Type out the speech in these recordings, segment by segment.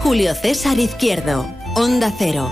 Julio César Izquierdo, Onda Cero.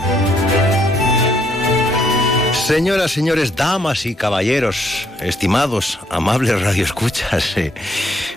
Señoras, señores, damas y caballeros, estimados, amables radioescuchas, eh,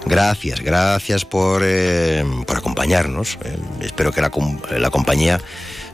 gracias, gracias por, eh, por acompañarnos. Eh, espero que la, la compañía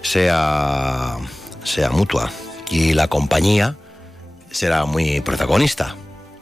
sea, sea mutua y la compañía será muy protagonista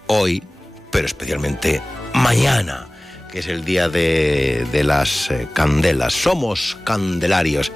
hoy, pero especialmente mañana, es el día de, de las eh, candelas. Somos candelarios.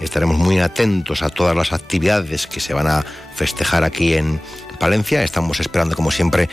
Estaremos muy atentos a todas las actividades que se van a festejar aquí en Palencia. Estamos esperando, como siempre,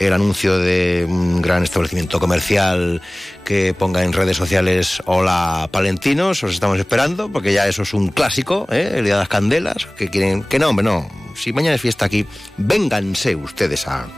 el anuncio de un gran establecimiento comercial que ponga en redes sociales Hola Palentinos. Os estamos esperando, porque ya eso es un clásico, ¿eh? el día de las candelas. Que quieren, que no, hombre, no. Si mañana es fiesta aquí, vénganse ustedes a,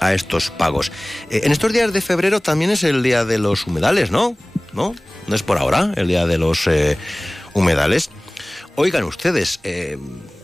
a estos pagos. Eh, en estos días de febrero también es el día de los humedales, ¿no? ¿No? No es por ahora el día de los eh, humedales. Oigan ustedes, eh,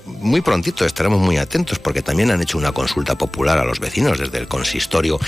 muy prontito estaremos muy atentos porque también han hecho una consulta popular a los vecinos desde el consistorio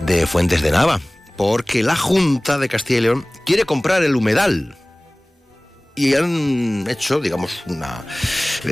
de Fuentes de Nava, porque la Junta de Castilla y León quiere comprar el humedal y han hecho, digamos, una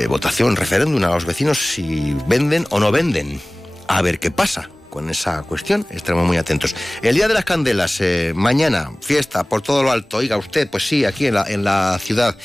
votación, referéndum a los vecinos si venden o no venden. A ver qué pasa con esa cuestión. Estaremos muy atentos. El Día de las Candelas, eh, mañana, fiesta por todo lo alto. Oiga usted, pues sí, aquí en la, en la ciudad.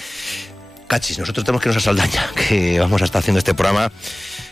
Cachis, nosotros tenemos que irnos a Saldaña, que vamos a estar haciendo este programa.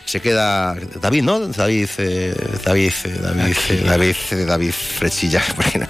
Se queda David, ¿no? David, eh, David, eh, David, eh, David, eh, David Frechilla, porque no,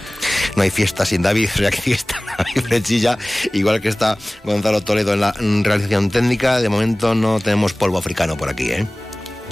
no hay fiesta sin David, o sea que fiesta David Frechilla, igual que está Gonzalo Toledo en la realización técnica. De momento no tenemos polvo africano por aquí, ¿eh?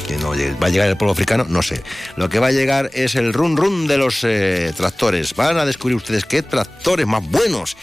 Que no va a llegar el polvo africano, no sé. Lo que va a llegar es el run run de los eh, tractores. Van a descubrir ustedes qué tractores más buenos,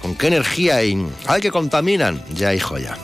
con qué energía y ay que contaminan. Ya hijo ya.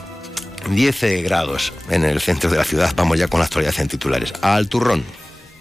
10 grados en el centro de la ciudad. Vamos ya con la actualidad en titulares. Al turrón.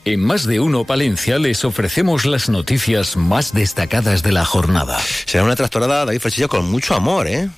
En Más de Uno Palencia les ofrecemos las noticias más destacadas de la jornada. Será una tractorada, David Frechillo, con mucho amor, ¿eh?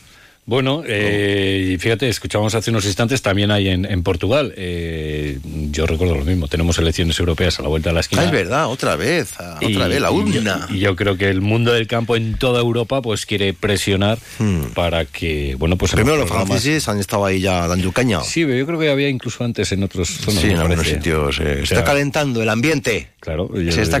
Bueno, eh, fíjate, escuchábamos hace unos instantes, también hay en, en Portugal. Eh, yo recuerdo lo mismo, tenemos elecciones europeas a la vuelta de la esquina. Ah, es verdad, otra vez, Y- otra vez, la urna. Y yo, creo que el mundo del campo en toda Europa pues quiere presionar Hmm. para que, bueno, pues... Primero los programas- franceses han estado ahí ya dando caña. Sí, pero yo creo que había incluso antes en otros zonas. Sí, en algunos sitios. eh, O está calentando el ambiente. Claro. Se está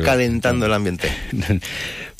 calentando el ambiente.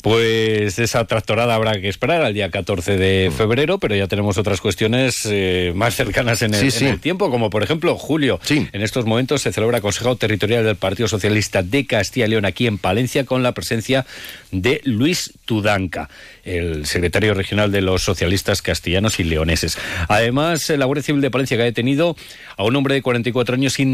Pues esa tractorada habrá que esperar al día 14 de Mm. febrero, pero ya tenemos otras cuestiones eh, más cercanas en el, Sí, en sí. el tiempo, como por ejemplo julio. Sí. En estos momentos se celebra Consejo Territorial del Partido Socialista de Castilla y León aquí en Palencia con la presencia de Luis Tudanca, el secretario regional de los socialistas castellanos y leoneses. Además, la Guardia Civil de Palencia que ha detenido a un hombre de 44 años sin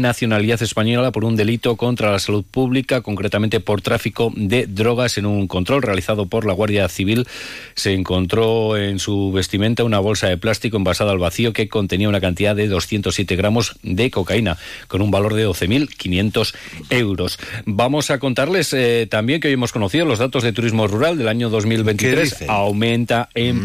nacionalidad española por un delito contra la salud pública, concretamente por tráfico de drogas en un control realizado por la Guardia Civil. Se encontró en su vestimenta una bolsa de plástico envasada al vacío que contenía una cantidad de 207 gramos de cocaína, con un valor de 12.500 euros. Vamos a contarles eh, también que hoy hemos conocido los datos de turismo rural del año ¿Qué 2023. dicen? Aumenta en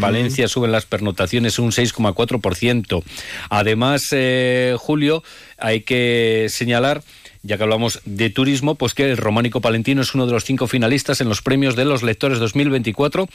Palencia, suben las pernotaciones un 6,4%. Además, eh, Julio, hay que señalar ya que hablamos de turismo, pues que el Románico Palentino es uno de los cinco finalistas en los premios de los lectores 2024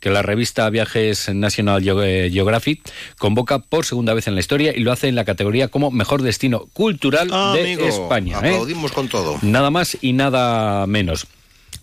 que la revista Viajes National eh, Geographic convoca por segunda vez en la historia y lo hace en la categoría como mejor destino cultural Ah, de amigo, España. ¿eh? aplaudimos con todo. Nada más y nada menos.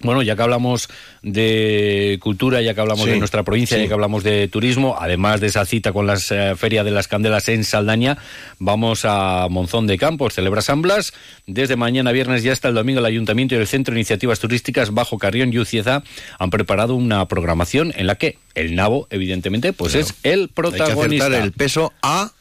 Bueno, ya que hablamos de cultura, ya que hablamos Sí, de nuestra provincia, sí. ya que hablamos de turismo, además de esa cita con la Feria de las Candelas en Saldaña, vamos a Monzón de Campos, celebra San Blas. Desde mañana viernes y hasta el domingo el Ayuntamiento y el Centro de Iniciativas Turísticas Bajo Carrión y Ucieza han preparado una programación en la que el nabo, evidentemente, pues es el Hay que protagonista. el peso a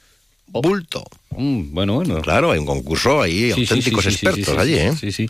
bulto. Mm, bueno, bueno. Claro, hay un concurso ahí, auténticos expertos allí, ¿eh? Sí, sí.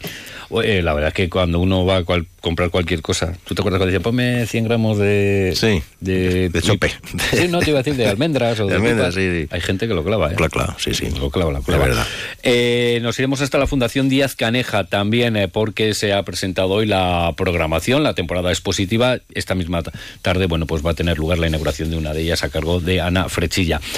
la verdad es que cuando uno va a comprar cualquier cosa, ¿tú te acuerdas cuando decía, ponme 100 gramos de... Sí, de, chope. Sí, no te iba a decir de almendras o de, almendras, sí, Hay gente que lo clava, ¿eh? Claro, claro, sí, sí. Lo clava, lo clava. verdad. Eh, nos iremos hasta la Fundación Díaz Caneja también, eh, porque se ha presentado hoy la programación, la temporada expositiva. Esta misma tarde, bueno, pues va a tener lugar la inauguración de una de ellas a cargo de Ana Frechilla.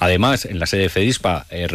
Además, en la sede de FEDISPA, eh,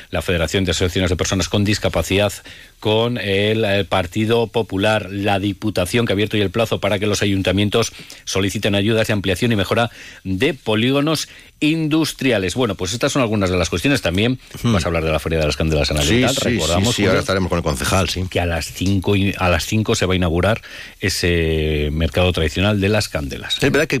la Federación de Asociaciones de Personas con Discapacidad con el, Partido Popular, la Diputación que ha abierto hoy el plazo para que los ayuntamientos soliciten ayudas de ampliación y mejora de polígonos industriales. Bueno, pues estas son algunas de las cuestiones. También hmm. vas a hablar de la Feria de las Candelas en sí, sí, Recordamos sí, ahora estaremos con el concejal, sí. Que a las 5 a las cinco se va a inaugurar ese mercado tradicional de las candelas. Es verdad que,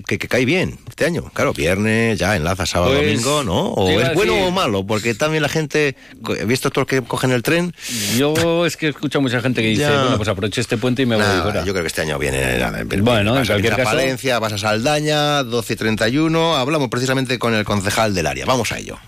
cae bien este año. Claro, viernes, ya enlaza sábado, pues, domingo, ¿no? ¿O es bueno o malo? Porque también la gente, he visto todos que cogen el tren. Yo es que escucho a mucha gente que dice, bueno, pues aproveche este puente y me voy a Yo creo que este año viene. bueno, en cualquier caso. Valencia, vas a Saldaña, 12 y 31. Hablamos precisamente con el concejal del área. Vamos a ello.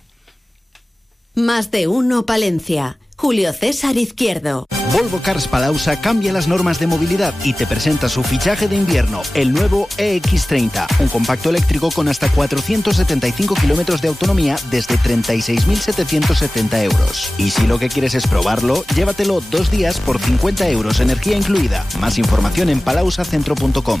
Más de uno, Palencia. Julio César Izquierdo. Volvo Cars Palausa cambia las normas de movilidad y te presenta su fichaje de invierno, el nuevo EX30, un compacto eléctrico con hasta 475 kilómetros de autonomía desde 36.770 euros. Y si lo que quieres es probarlo, llévatelo dos días por 50 euros, energía incluida. Más información en palausacentro.com.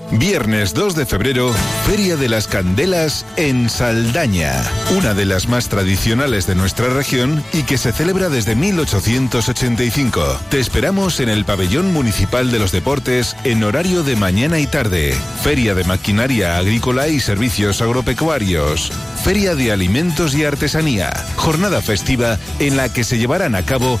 Viernes 2 de febrero, Feria de las Candelas en Saldaña, una de las más tradicionales de nuestra región y que se celebra desde 1885. Te esperamos en el Pabellón Municipal de los Deportes en horario de mañana y tarde. Feria de Maquinaria Agrícola y Servicios Agropecuarios. Feria de Alimentos y Artesanía. Jornada festiva en la que se llevarán a cabo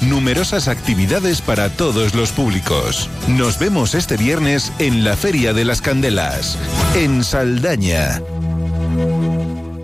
numerosas actividades para todos los públicos. Nos vemos este viernes en la Feria de las Candelas, en Saldaña.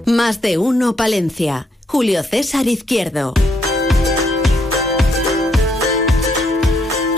Más de uno, Palencia. Julio César Izquierdo.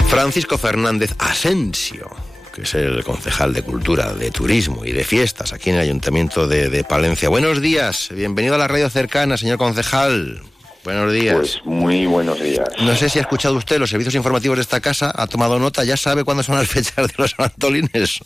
Francisco Fernández Asensio, que es el concejal de Cultura, de Turismo y de Fiestas aquí en el Ayuntamiento de, de Palencia. Buenos días, bienvenido a la radio cercana, señor concejal. Buenos días. Pues muy buenos días. No sé si ha escuchado usted los servicios informativos de esta casa, ha tomado nota, ya sabe cuándo son las fechas de los Antolines.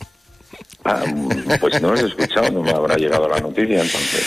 Ah, pues no lo he escuchado, no me habrá llegado la noticia entonces.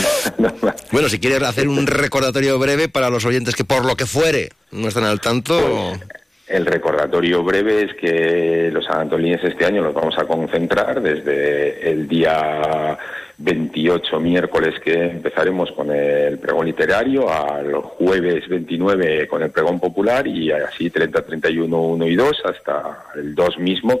bueno, si quiere hacer un recordatorio breve para los oyentes que por lo que fuere no están al tanto. Pues, el recordatorio breve es que los antolines este año los vamos a concentrar desde el día 28 miércoles que empezaremos con el pregón literario, al jueves 29 con el pregón popular y así 30, 31, 1 y 2 hasta el 2 mismo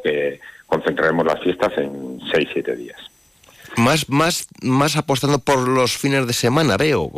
que concentraremos las fiestas en 6, 7 días. Más, más, más apostando por los fines de semana, veo.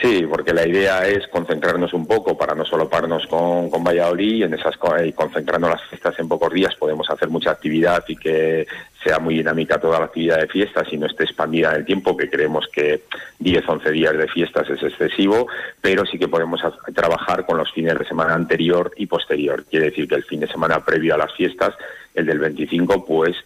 Sí, porque la idea es concentrarnos un poco para no solo pararnos con, con Valladolid y en esas y concentrando las fiestas en pocos días podemos hacer mucha actividad y que sea muy dinámica toda la actividad de fiestas y no esté expandida en el tiempo, que creemos que 10, 11 días de fiestas es excesivo, pero sí que podemos trabajar con los fines de semana anterior y posterior. Quiere decir que el fin de semana previo a las fiestas el del 25, pues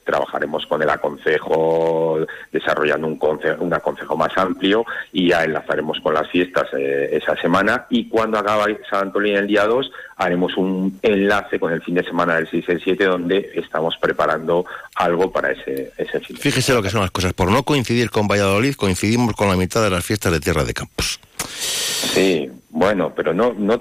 trabajaremos con el aconsejo, desarrollando un, un aconsejo más amplio y ya enlazaremos con las fiestas eh, esa semana. Y cuando acaba San Antonio el día 2, haremos un enlace con el fin de semana del 6 y el 7, donde estamos preparando algo para ese, ese fin. Fíjese lo que son las cosas. Por no coincidir con Valladolid, coincidimos con la mitad de las fiestas de Tierra de Campos. Sí, bueno, pero no, no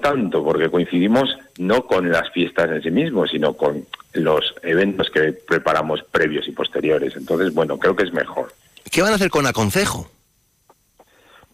tanto, porque coincidimos no con las fiestas en sí mismos, sino con los eventos que preparamos previos y posteriores. Entonces, bueno, creo que es mejor. ¿Qué van a hacer con Aconcejo?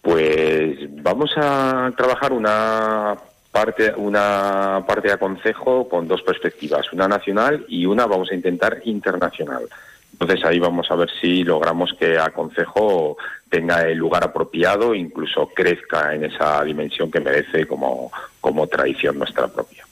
Pues vamos a trabajar una parte, una parte de Aconcejo con dos perspectivas, una nacional y una vamos a intentar internacional. Entonces ahí vamos a ver si logramos que Aconcejo tenga el lugar apropiado, incluso crezca en esa dimensión que merece como, como tradición nuestra propia.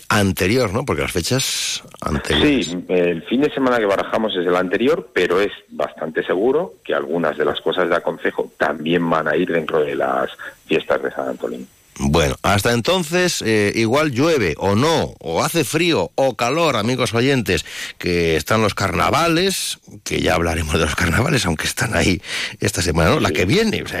Anterior, ¿no? Porque las fechas anteriores. Sí, el fin de semana que barajamos es el anterior, pero es bastante seguro que algunas de las cosas de Aconcejo también van a ir dentro de las fiestas de San Antolín. Bueno, hasta entonces eh, igual llueve o no, o hace frío o calor, amigos oyentes, que están los carnavales, que ya hablaremos de los carnavales, aunque están ahí esta semana, ¿no? La que viene, o sea,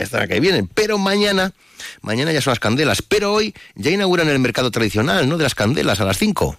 esta la que viene, pero mañana, mañana ya son las candelas, pero hoy ya inauguran el mercado tradicional, ¿no? De las candelas a las 5.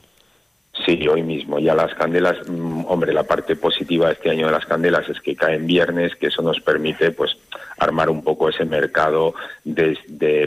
Sí, hoy mismo. Ya las candelas, mm, hombre, la parte positiva este año de las candelas es que caen viernes, que eso nos permite, pues, armar un poco ese mercado de,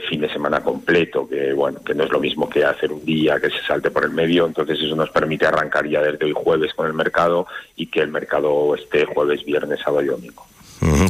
fin de semana completo, que bueno, que no es lo mismo que hacer un día que se salte por el medio. Entonces eso nos permite arrancar ya desde hoy jueves con el mercado y que el mercado esté jueves, viernes, sábado y domingo.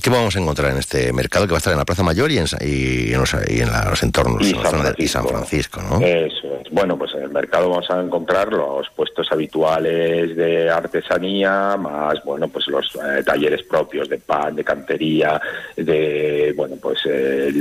¿Qué vamos a encontrar en este mercado que va a estar en la Plaza Mayor y en, y en, los, entornos y San, Francisco, ¿no? Eso es. Bueno, pues en el mercado vamos a encontrar los puestos habituales de artesanía, más, bueno, pues los eh, talleres propios de pan, de cantería, de, bueno, pues eh,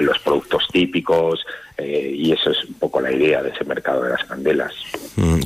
los productos típicos, eh, y eso es un poco la idea de ese mercado de las candelas.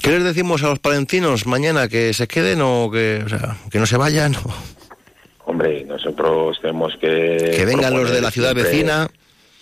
¿Qué les decimos a los palentinos mañana? ¿Que se queden o que, o sea, que no se vayan? Hombre, nosotros tenemos que... Que vengan los de la ciudad vecina.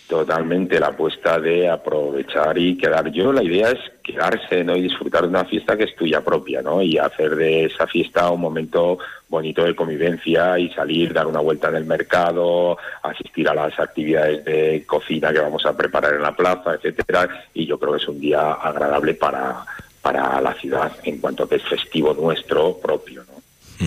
Totalmente la apuesta de aprovechar y quedar. Yo la idea es quedarse ¿no? y disfrutar de una fiesta que es tuya propia, ¿no? Y hacer de esa fiesta un momento bonito de convivencia y salir, dar una vuelta en el mercado, asistir a las actividades de cocina que vamos a preparar en la plaza, etcétera. Y yo creo que es un día agradable para, para la ciudad en cuanto que es festivo nuestro propio, ¿no?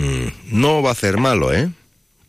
Mm, no va a ser malo, ¿eh?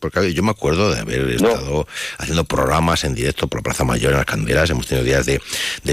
Porque yo me acuerdo de haber estado haciendo programas en directo por Plaza Mayor en las Candelas. Hemos tenido días de,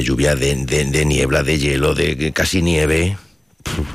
lluvia, de, niebla, de hielo, de casi nieve.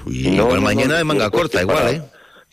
y igual mañana de manga corta, igual, ¿eh?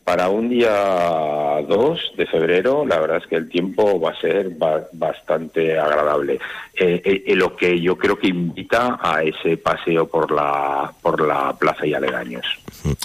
Para un día 2 de febrero, la verdad es que el tiempo va a ser bastante agradable. Eh, eh, lo que yo creo que invita a ese paseo por la, por la plaza y aledaños.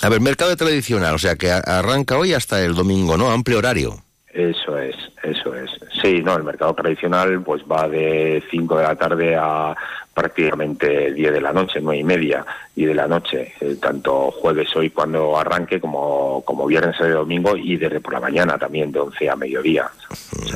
A ver, mercado tradicional, o sea que arranca hoy hasta el domingo, ¿no? Amplio horario. Eso es, eso es. Sí, no, el mercado tradicional pues va de 5 de la tarde a prácticamente 10 de la noche, nueve y media, y de la noche, eh, tanto jueves hoy cuando arranque como, como viernes y domingo y desde por la mañana también de 11 a mediodía.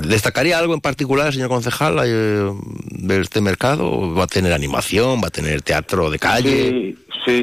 ¿Destacaría algo en particular, señor concejal, eh, de este mercado? ¿Va a tener animación? ¿Va a tener teatro de calle? Sí,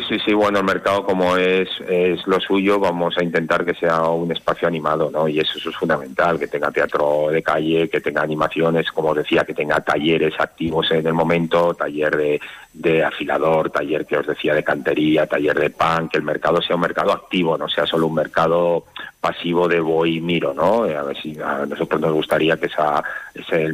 sí, sí, bueno, el mercado como es, es lo suyo, vamos a intentar que sea un espacio animado, ¿no? Y eso, es fundamental, que tenga teatro de calle, que tenga animaciones, como os decía, que tenga talleres activos en el momento, taller de, de afilador, taller que os decía de cantería, taller de pan, que el mercado sea un mercado activo, no sea solo un mercado pasivo de voy y miro, ¿no? A ver si a nosotros nos gustaría que esa, ese, el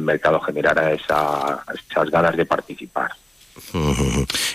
mercado generara esa, esas ganas de participar.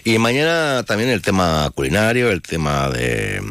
Y mañana también el tema culinario, el tema de,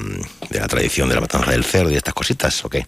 la tradición de la matanza del cerdo y estas cositas, ¿o qué?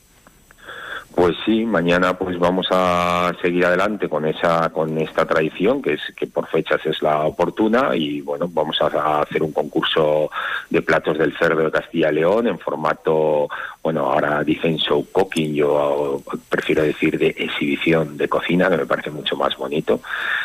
Pues sí, mañana pues vamos a seguir adelante con esa con esta tradición que es que por fechas es la oportuna y bueno, vamos a hacer un concurso de platos del cerdo de Castilla y León en formato, bueno, ahora dicen show cooking, yo prefiero decir de exhibición de cocina, que me parece mucho más bonito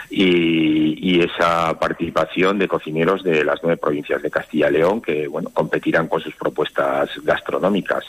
y, y esa participación de cocineros de las nueve provincias de Castilla y León que bueno, competirán con sus propuestas gastronómicas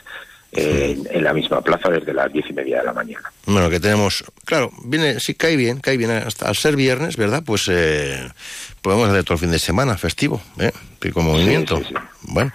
en, la misma plaza desde las diez y media de la mañana. Bueno, que tenemos, claro, viene, sí cae bien, cae bien hasta al ser viernes, ¿verdad? Pues eh, podemos hacer todo el fin de semana festivo, ¿eh? Pico movimiento. Bueno,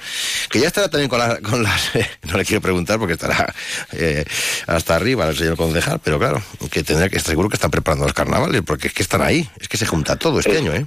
que ya estará también con, con las... no le quiero preguntar porque estará eh, hasta arriba el señor concejal, pero claro, que tendrá que estar seguro que están preparando los carnavales, porque es que están ahí, es que se junta todo este año, ¿eh?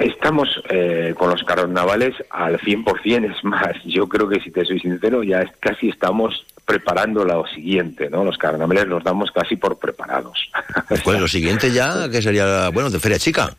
Estamos eh, con los carnavales al 100%, es más, yo creo que si te soy sincero, ya casi estamos preparando lo siguiente, ¿no? Los carnavales los damos casi por preparados. Pues lo siguiente ya, que sería, bueno, de Feria Chica.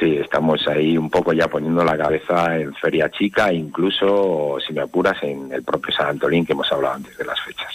Sí, estamos ahí un poco ya poniendo la cabeza en Feria Chica, incluso, si me apuras, en el propio San Antolín que hemos hablado antes de las fechas.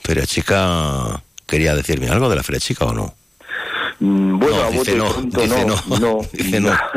Feria Chica, ¿quería decirme algo de la Feria Chica o no? Mm, bueno,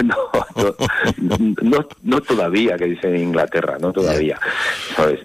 no, no, no, todavía, que dice en Inglaterra, no todavía.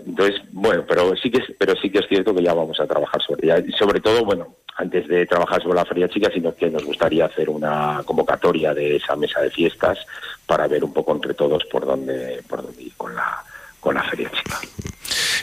Entonces, bueno, pero sí que es, pero sí que es cierto que ya vamos a trabajar sobre ella. Y sobre todo, bueno, antes de trabajar sobre la Feria Chica, sino que nos gustaría hacer una convocatoria de esa mesa de fiestas para ver un poco entre todos por dónde, por dónde ir con la, con la Feria Chica.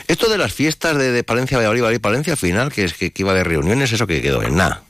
Esto de las fiestas de, Palencia, Valladolid, y Palencia, al final, que es que, que iba de reuniones, eso que quedó en nada.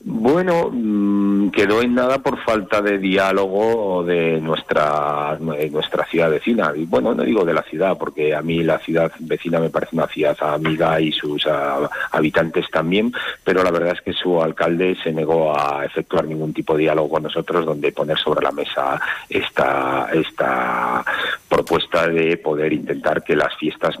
Bueno, mm, quedó en nada por falta de diálogo de nuestra, de nuestra ciudad vecina. Y bueno, no digo de la ciudad, porque a mí la ciudad vecina me parece una ciudad amiga y sus ah, habitantes también, pero la verdad es que su alcalde se negó a efectuar ningún tipo de diálogo con nosotros donde poner sobre la mesa esta, esta propuesta de poder intentar que las fiestas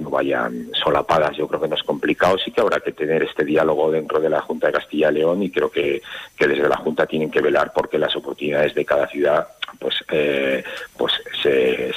no vayan solapadas. Yo creo que no es complicado, sí que habrá que tener este diálogo dentro de la Junta de Castilla y León y creo que que, desde la Junta tienen que velar porque las oportunidades de cada ciudad pues eh, pues se,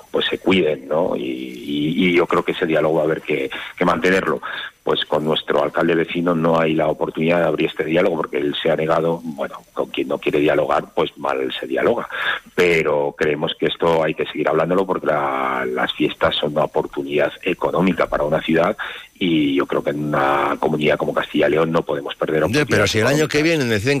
pues se cuiden ¿no? Y, yo creo que ese diálogo va a haber que, mantenerlo pues con nuestro alcalde vecino no hay la oportunidad de abrir este diálogo porque él se ha negado, bueno, con quien no quiere dialogar, pues mal se dialoga. Pero creemos que esto hay que seguir hablándolo porque las fiestas son una oportunidad económica para una ciudad y yo creo que en una comunidad como Castilla y León no podemos perder Pero si el año que viene deciden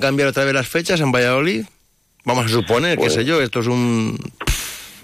cambiar otra vez las fechas en Valladolid, vamos a suponer, qué pues sé yo, esto es un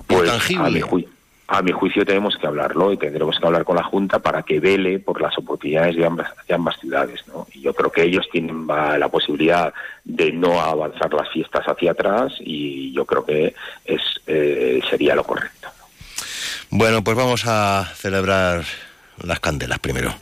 pues, intangible. A mi, juicio tenemos que hablarlo y tendremos que hablar con la Junta para que vele por las oportunidades de ambas, de ambas ciudades. ¿no? Y yo creo que ellos tienen la posibilidad de no avanzar las fiestas hacia atrás y yo creo que es eh, sería lo correcto. Bueno, pues vamos a celebrar las candelas primero.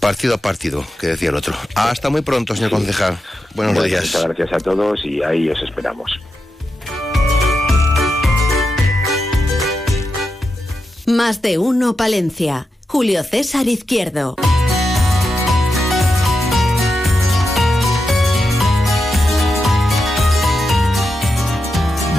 Partido a partido, que decía el otro. Hasta muy pronto, señor concejal. Buenos días. Muchas gracias a todos y ahí os esperamos. Más de uno, Palencia. Julio César Izquierdo.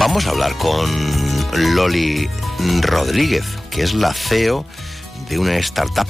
Vamos a hablar con Loli Rodríguez, que es la CEO de una startup,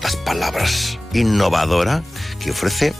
estas palabras, innovadora, que ofrece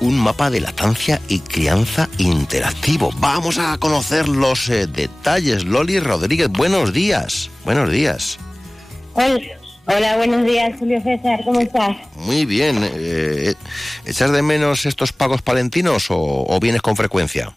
un mapa de latancia y crianza interactivo. Vamos a conocer los eh, detalles. Loli Rodríguez, buenos días. Buenos días. Hola, buenos días, Julio César, ¿cómo estás? Muy bien. Eh, ¿Echas de menos estos pagos palentinos o vienes con frecuencia?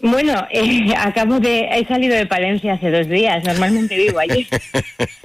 Bueno, eh, acabo de... He salido de Palencia hace dos días, normalmente vivo allí.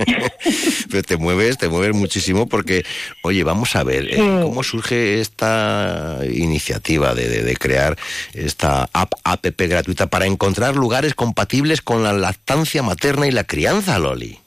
Pero te mueves, te mueves muchísimo porque, oye, vamos a ver, eh, ¿cómo surge esta iniciativa de, crear esta app, app gratuita para encontrar lugares compatibles con la lactancia materna y la crianza, Loli?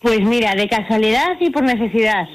Pues mira, de casualidad y por necesidad.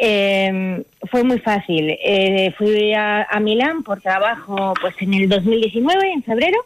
Eh, fue muy fácil. Eh, fui a, Milán por trabajo pues en el 2019, en febrero,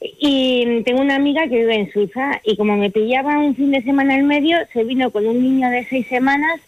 y tengo una amiga que vive en Suiza y como me pillaba un fin de semana en medio, se vino con un niño de seis semanas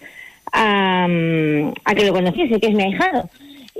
a, que lo conociese, que es mi ahijado.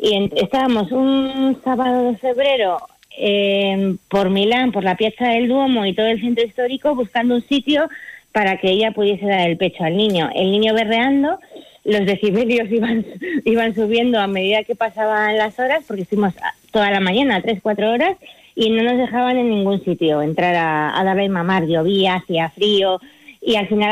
Y estábamos un sábado de febrero eh, por Milán, por la Piazza del Duomo y todo el centro histórico buscando un sitio para que ella pudiese dar el pecho al niño. El niño berreando los decibelios iban, iban subiendo a medida que pasaban las horas, porque estuvimos toda la mañana, tres, cuatro horas, y no nos dejaban en ningún sitio entrar a, a darle mamar, llovía, hacía frío, y al final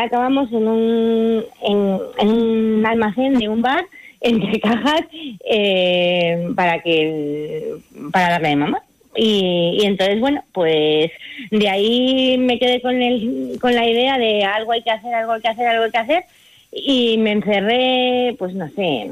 acabamos en un, en, un almacén de un bar entre cajas eh, para que para darle mamá. Y, y, entonces, bueno, pues de ahí me quedé con, el, con la idea de algo hay que hacer, algo hay que hacer, algo hay que hacer y me encerré, pues no sé,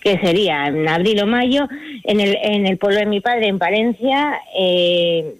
¿qué sería? En abril o mayo, en el, en el pueblo de mi padre, en Palencia. Eh,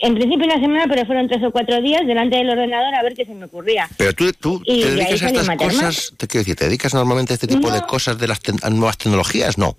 en principio una semana, pero fueron tres o cuatro días delante del ordenador a ver qué se me ocurría. Pero tú, tú te dedicas a estas cosas, te quiero decir, ¿te dedicas normalmente a este tipo de cosas de las nuevas tecnologías? No.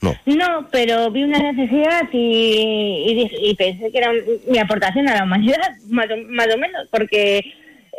No. No, pero vi una necesidad y, y, pensé que era mi aportación a la humanidad, más o menos, porque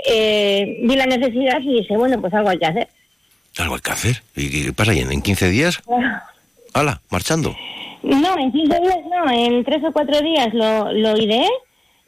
eh, vi la necesidad y dije, bueno, pues algo hay que hacer. ¿Algo hay que hacer? ¿Y qué pasa? ¿En 15 días? ¡Hala! ¿Marchando? No, en 15 días no, en 3 o 4 días lo, lo ideé.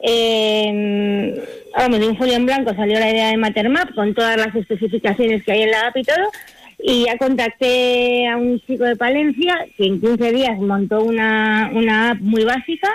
Eh, vamos, de un folio en blanco salió la idea de Matermap con todas las especificaciones que hay en la app y todo. Y ya contacté a un chico de Palencia que en 15 días montó una, una app muy básica.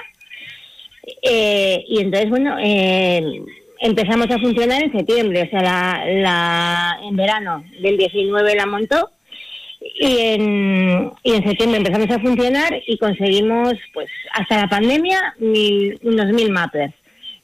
Eh, y entonces, bueno, eh, empezamos a funcionar en septiembre, o sea, la, la, en verano del 19 la montó y en, y en septiembre empezamos a funcionar y conseguimos, pues, hasta la pandemia, unos mil mappers.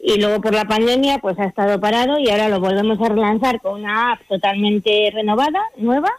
Y luego por la pandemia, pues ha estado parado y ahora lo volvemos a relanzar con una app totalmente renovada, nueva,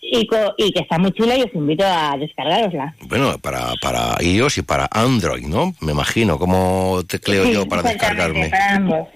y, co- y que está muy chula y os invito a descargarosla. Bueno, para, para iOS y para Android, ¿no? Me imagino. ¿Cómo tecleo Sí, yo para descargarme? Para ambos.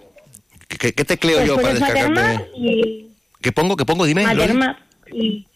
¿Qué, qué tecleo Pues yo para pones descargarme? Y ¿Qué pongo? ¿Qué pongo? Dime. Loli. Mattermap y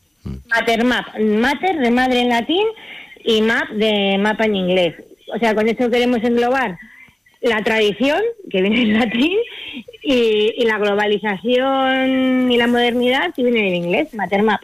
Mattermap, Mater de madre en latín y map de mapa en inglés. O sea, con eso queremos englobar la tradición, que viene en latín, y, y la globalización y la modernidad, que viene en inglés, Mattermap.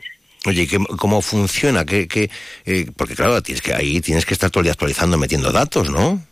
Oye, ¿y ¿qué- ¿cómo funciona? ¿Qué, qué, eh, porque claro, tienes que ahí tienes que estar todo el día actualizando, metiendo datos, ¿no?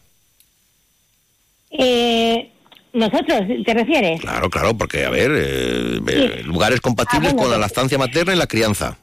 Eh, ¿Nosotros, te refieres? Claro, claro, porque, a ver, eh, eh, lugares compatibles Ah, bueno, con la pues- lactancia materna y la crianza.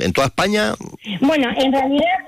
En toda España, Bueno, en realidad,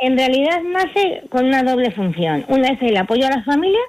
en realidad nace con una doble función. Una es el apoyo a las familias,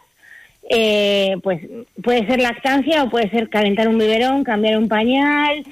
eh, pues puede ser lactancia o puede ser calentar un biberón, cambiar un pañal,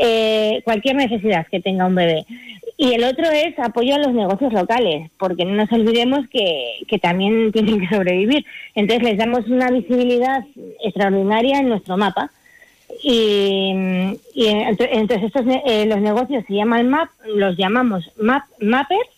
eh, cualquier necesidad que tenga un bebé. Y el otro es apoyo a los negocios locales, porque no nos olvidemos que, que también tienen que sobrevivir. Entonces les damos una visibilidad extraordinaria en nuestro mapa. Y, y ent- entonces estos eh, los negocios se llaman map, los llamamos map, mappers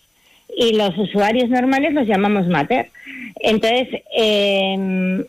y los usuarios normales los llamamos mater. Entonces, eh,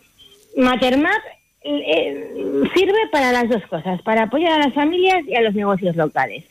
Matermap eh, sirve para las dos cosas, para apoyar a las familias y a los negocios locales.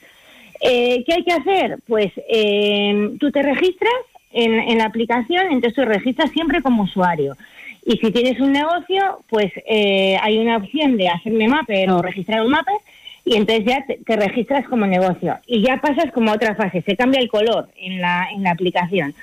Eh, ¿Qué hay que hacer? Pues eh, tú te registras en, en la aplicación, entonces tú registras siempre como usuario. Y si tienes un negocio, pues eh, hay una opción de hacerme mapper o registrar un mapper y entonces ya te, te registras como negocio. Y ya pasas como a otra fase, se cambia el color en la, en la aplicación.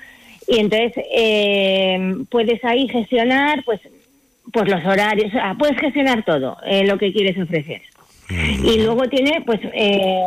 Y entonces eh, puedes ahí gestionar pues, pues los horarios, o sea, puedes gestionar todo eh, lo que quieres ofrecer. Y luego tiene, pues, eh,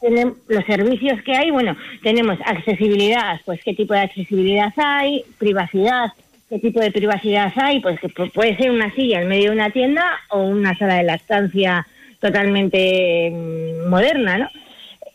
tiene los servicios que hay. Bueno, tenemos accesibilidad, pues, qué tipo de accesibilidad hay, privacidad, qué tipo de privacidad hay, pues, que pu- puede ser una silla en medio de una tienda o una sala de lactancia totalmente mm, moderna, ¿no?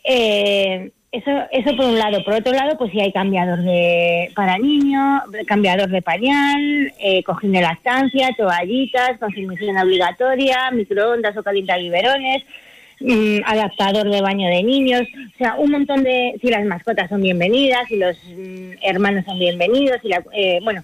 Eh, eso, eso por un lado. Por otro lado, pues si hay cambiador de para niños, cambiador de pañal, eh, cojín de lactancia, toallitas, consumición obligatoria, microondas o calienta biberones, mm, adaptador de baño de niños, o sea, un montón de... Si las mascotas son bienvenidas, si los mm, hermanos son bienvenidos, si la, eh, bueno,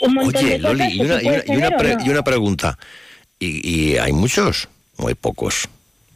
un montón oye, de cosas Loli, y una, y una- y pre- no. y una pregunta. ¿Y, y hay muchos o hay pocos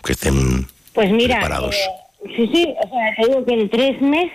que estén Pues mira, preparados? eh, sí, sí, o sea, te digo que en tres meses,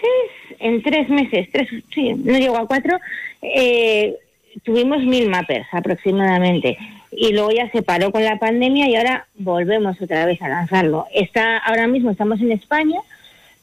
en tres meses, tres, sí, no llego a cuatro, eh, tuvimos mil mappers aproximadamente. Y luego ya se paró con la pandemia y ahora volvemos otra vez a lanzarlo. Está, ahora mismo estamos en España,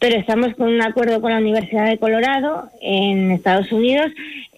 pero estamos con un acuerdo con la Universidad de Colorado en Estados Unidos,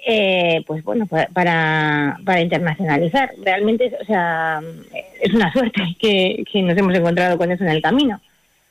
eh, pues bueno, pa- para, para internacionalizar. Realmente, o sea, es una suerte que, que nos hemos encontrado con eso en el camino.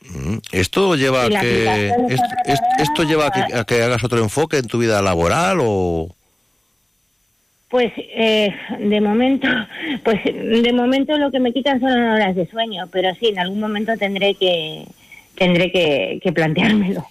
Mm, ¿Esto lleva a que esto, esto- esto lleva a que, a que hagas otro enfoque en tu vida laboral o Pues eh, de momento, pues de momento lo que me quitan son horas de sueño, pero sí, en algún momento tendré que tendré que, que planteármelo.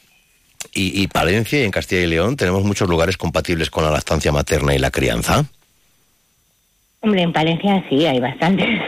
y, y Palencia y en Castilla y León tenemos muchos lugares compatibles con la lactancia materna y la crianza. Hombre, en Palencia sí, hay bastantes.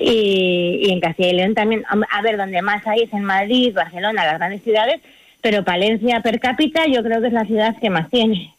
Y, y en Castilla y León también. A ver, donde más hay es en Madrid, Barcelona, las grandes ciudades, pero Palencia per cápita yo creo que es la ciudad que más tiene.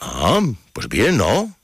Ah, pues bien, ¿no?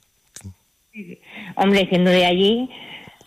Hombre, siendo de allí,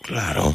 Claro,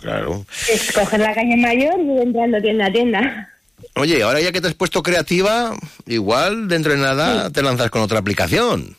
claro. es coger la calle mayor y entrando tienda a tienda. Oye, ahora ya que te has puesto creativa, igual dentro de nada te lanzas con otra aplicación.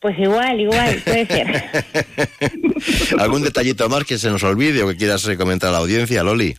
Pues igual, igual, puede ser. ¿Algún detallito más que se nos olvide o que quieras comentar a la audiencia, Loli?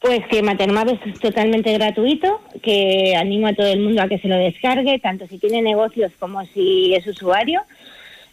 Pues que Maternmap es totalmente gratuito, que animo a todo el mundo a que se lo descargue, tanto si tiene negocios como si es usuario,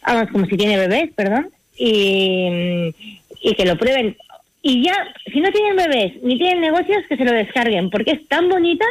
vamos, como si tiene bebés, perdón, y, y que lo prueben. Y ya, si no tienen bebés ni tienen negocios, que se lo descarguen, porque es tan bonita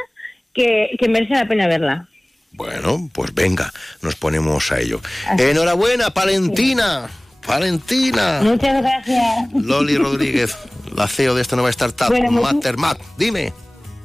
que, que merece la pena verla. Bueno, pues venga, nos ponemos a ello. Enhorabuena, Palentina. Valentina. Muchas gracias. Loli Rodríguez, la CEO de esta nueva startup, Bueno, Matermat. Dime,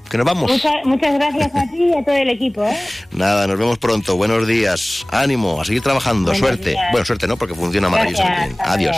que nos vamos. Muchas, muchas gracias a ti y a todo el equipo. ¿eh? Nada, nos vemos pronto. Buenos días. Ánimo, a seguir trabajando. Buenos suerte. días. Bueno, suerte no, porque funciona maravillosamente. Gracias, Adiós.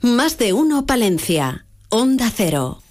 Más de uno Palencia. Onda Cero.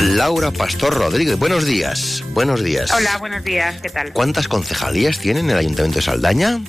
Laura Pastor Rodríguez, buenos días. Buenos días. Hola, buenos días, ¿qué tal? ¿Cuántas concejalías tienen el Ayuntamiento de Saldaña?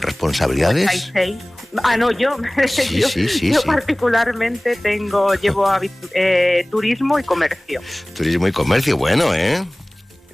¿Responsabilidades? Hay seis. Ah, no, yo, Sí, yo, sí, sí, yo particularmente tengo, llevo habi- eh, turismo y comercio. Turismo y comercio, bueno, ¿eh?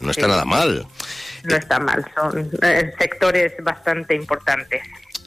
No está nada mal. No está mal, son eh, sectores bastante importantes.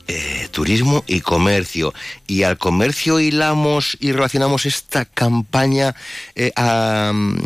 Eh, turismo y comercio. Y al comercio hilamos y relacionamos esta campaña eh, a, mm,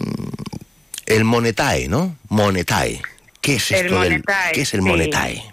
el Monetae, ¿no? Monetae. ¿Qué es El esto del Monetae, qué es el sí. Monetae?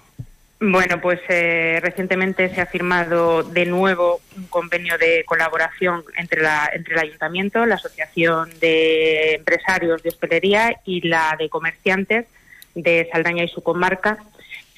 Bueno, pues eh, recientemente se ha firmado de nuevo un convenio de colaboración entre, la, entre el Ayuntamiento, la Asociación de Empresarios de Hostelería y la de Comerciantes de Saldaña y su comarca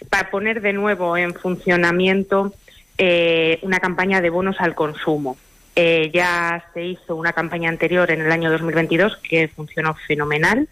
para poner de nuevo en funcionamiento eh, una campaña de bonos al consumo. Eh, ya se hizo una campaña anterior en el año 2022 que funcionó fenomenal.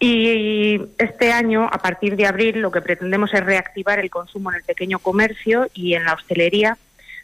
Y este año, a partir de abril, lo que pretendemos es reactivar el consumo en el pequeño comercio y en la hostelería,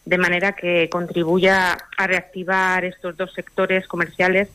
de manera que contribuya a reactivar estos dos sectores comerciales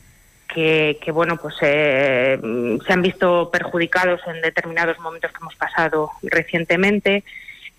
que, bueno, pues eh, se han visto perjudicados en determinados momentos que hemos pasado recientemente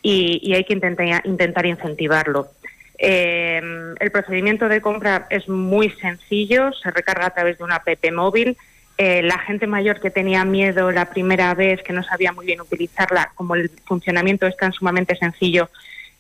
y, hay que intentar, intentar incentivarlo. Eh, el procedimiento de compra es muy sencillo, se recarga a través de una app móvil. Eh, la gente mayor que tenía miedo la primera vez, que no sabía muy bien utilizarla, como el funcionamiento es tan sumamente sencillo,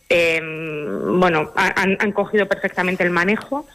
eh, bueno, han, han cogido perfectamente el manejo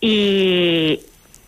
y,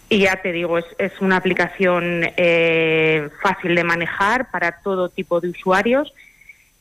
y ya te digo, es, es una aplicación eh, fácil de manejar para todo tipo de usuarios.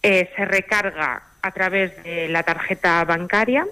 Eh, se recarga a través de la tarjeta bancaria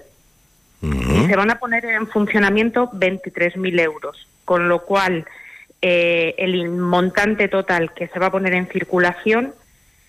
y se van a poner en funcionamiento 23.000 euros, con lo cual eh, el montante total que se va a poner en circulación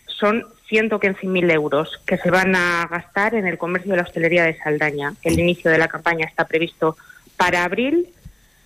son 115.000 euros que se van a gastar en el comercio de la hostelería de Saldaña. El inicio de la campaña está previsto para abril.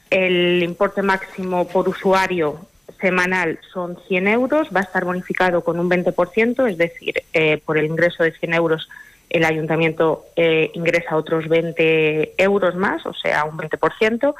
El importe máximo por usuario semanal son 100 euros, va a estar bonificado con un 20%, es decir, eh, por el ingreso de 100 euros el ayuntamiento eh, ingresa otros 20 euros más, o sea, un 20%.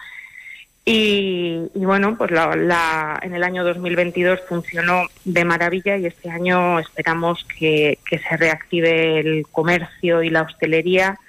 Y, y bueno, pues la, la- en el año 2022 funcionó de maravilla y este año esperamos que, que se reactive el comercio y la hostelería,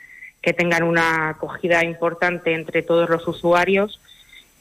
que tengan una acogida importante entre todos los usuarios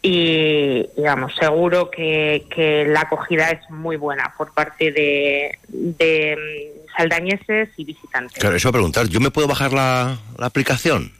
y, digamos, seguro que, que la acogida es muy buena por parte de, de mm, saldañeses y visitantes. Claro, eso a preguntar, ¿yo me puedo bajar la aplicación?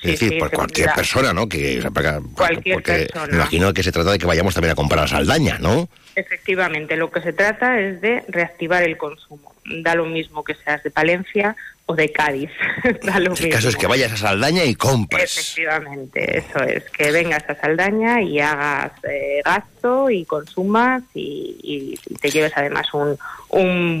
Es decir, sí, por cualquier persona, ¿no? Que, o sea, para- Cualquier porque persona. Me imagino que se trata de que vayamos también a comprar a Saldaña, ¿no? Efectivamente, lo que se trata es de reactivar el consumo. Da lo mismo que seas de Palencia o de Cádiz. da lo El mismo. caso es que vayas a Saldaña y compres. Efectivamente, eso es, que vengas a Saldaña y hagas eh, gasto y consumas y, y te lleves además un, un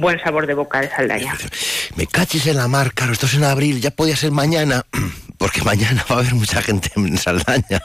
buen sabor de boca de Saldaña. Me cachis en la mar, claro, esto es en abril, ya podía ser mañana, porque mañana va a haber mucha gente en Saldaña.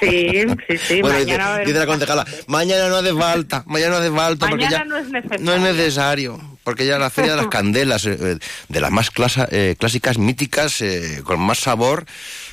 Sí, sí, sí. Bueno, mañana dice, va a haber dice la concejala, mañana no hace falta, mañana no hace falta, porque Mañana ya no es necesario. no es necesario, porque ya la Feria de las Candelas, eh, de las más clasa- eh, clásicas, míticas, eh, con más sabor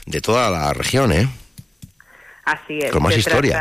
de toda la región, ¿eh? Así es. Con más se historia.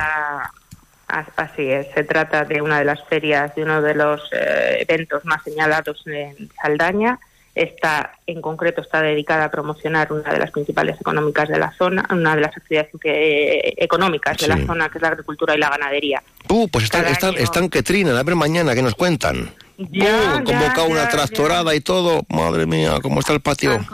trata- así es. Se trata de una de las ferias, de uno de los eh, eventos más señalados en Saldaña. Esta, en concreto, está dedicada a promocionar una de las principales económicas de la zona, una de las actividades que- económicas de la zona, que es la agricultura y la ganadería. Uh, pues están, están, año- están que trinan, a ver mañana, ¿qué nos cuentan? Ya, Uh, convocado ya, una ya, tractorada y todo, madre mía, ¿cómo está el patio?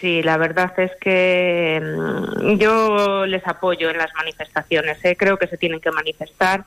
Sí, la verdad es que mm, yo les apoyo en las manifestaciones. ¿eh? Creo que se tienen que manifestar.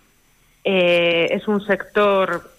Eh, es un sector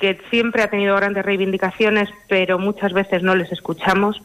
que siempre ha tenido grandes reivindicaciones, pero muchas veces no les escuchamos.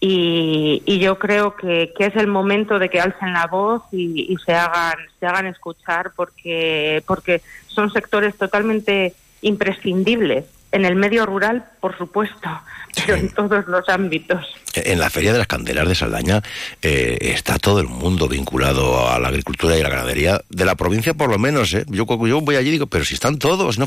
Y, y yo creo que, que es el momento de que alcen la voz y, y se hagan se hagan escuchar porque porque son sectores totalmente imprescindibles en el medio rural, por supuesto, pero en todos los ámbitos. En la Feria de las Candelas de Saldaña eh, está todo el mundo vinculado a la agricultura y la ganadería, de la provincia por lo menos. ¿eh? Yo, yo voy allí y digo, pero si están todos, no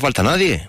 falta nadie.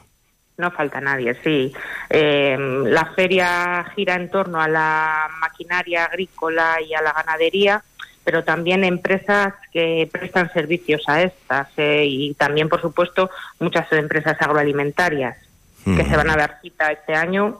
No falta nadie, sí. Eh, la feria gira en torno a la maquinaria agrícola y a la ganadería, pero también empresas que prestan servicios a estas eh, y también, por supuesto, muchas empresas agroalimentarias que se van a dar cita este año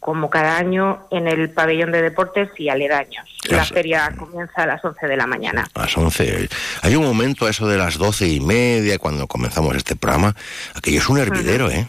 como cada año en el pabellón de deportes y aledaños. La feria comienza a las 11 de la mañana. A las 11. Hay un momento a eso de las doce y media cuando comenzamos este programa. Aquello es un hervidero, ¿eh?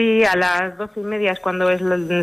Sí, a las doce y media es cuando es,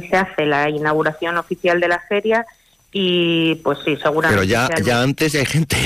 se hace la inauguración oficial de la feria y pues sí, seguramente. Pero ya, ya antes hay gente.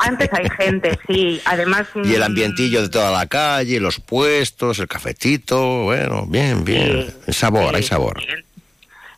antes, hay gente. sí. Además. Y el mm, ambientillo de toda la calle, los puestos, el cafetito, bueno, bien, bien. el sabor, hay sabor.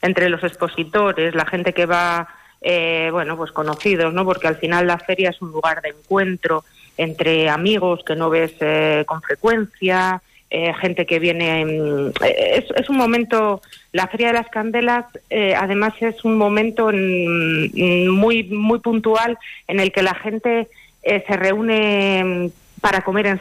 Entre los expositores, la gente que va, eh, bueno, pues conocidos, ¿no? Porque al final la feria es un lugar de encuentro entre amigos que no ves eh, con frecuencia. Eh, gente que viene. Mm, es, es, un momento, la Feria de las Candelas, eh, además es un momento mm, muy, muy puntual en el que la gente eh, se reúne mm, para comer en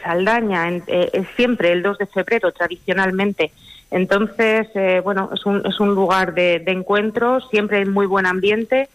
Saldaña, es siempre el 2 de febrero tradicionalmente. Entonces, bueno, es un, es un lugar de, de encuentro, siempre hay muy buen ambiente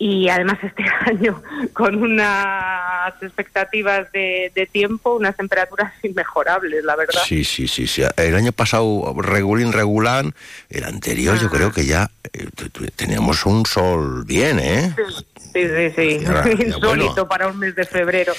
y además este año con unas expectativas de, tiempo, unas temperaturas inmejorables, la verdad. Sí, sí, sí, sí. El año pasado regulín regulán, el anterior yo creo que ya eh, teníamos un sol bien, ¿eh? Sí, sí, sí, insólito para un mes de febrero.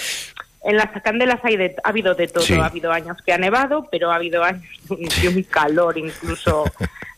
En las candelas hay ha habido de todo, ha habido años que ha nevado, pero ha habido años de un calor incluso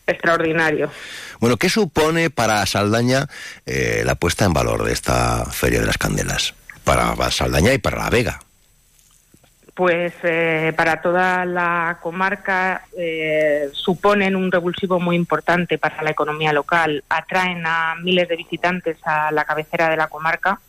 extraordinario. Bueno, ¿qué supone para Saldaña eh, la puesta en valor de esta Feria de las Candelas? Para Saldaña y para La Vega. Pues eh, para toda la comarca eh, suponen un revulsivo muy importante para la economía local. Atraen a miles de visitantes a la cabecera de la comarca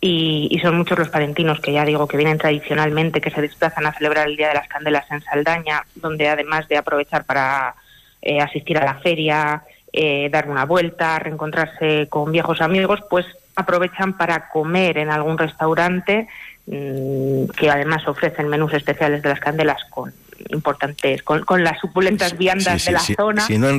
y, y, son muchos los palentinos que ya digo que vienen tradicionalmente, que se desplazan a celebrar el Día de las Candelas en Saldaña, donde además de aprovechar para eh, asistir a la feria, eh, dar una vuelta, reencontrarse con viejos amigos, pues aprovechan para comer en algún restaurante mm, que además ofrecen menús especiales de las candelas con importantes con, las supulentas viandas de la zona. Si no han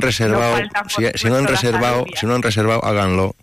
reservado, si, no han reservado, si no han reservado, háganlo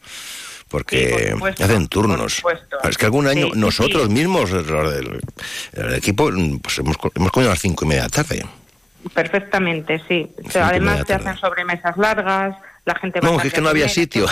porque hacen turnos. Es que algún año nosotros mismos, los del, equipo, pues hemos, hemos comido a las cinco y media de la tarde. Perfectamente, sí. además te hacen sobremesas largas, la gente va No, es que no había sitio.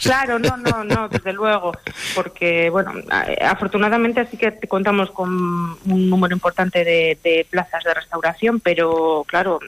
Claro, no, no, no, desde luego, porque, bueno, afortunadamente sí que contamos con un número importante de, de plazas de restauración, pero, claro,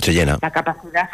se llena. La capacidad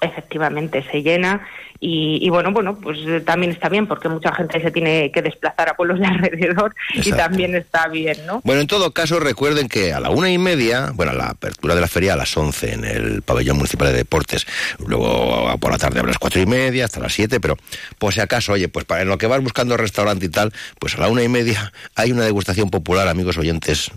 efectivamente se llena y, bueno, bueno, pues eh, también está bien porque mucha gente se tiene que desplazar a pueblos de alrededor y también está bien, ¿no? Bueno, en todo caso, recuerden que a la una y media, bueno, la apertura de la feria a las once en el pabellón municipal de deportes, luego por la tarde a las cuatro y media hasta las siete, pero por si acaso, oye, pues para en lo que vas buscando restaurante y tal, pues a la una y media hay una degustación popular, amigos oyentes,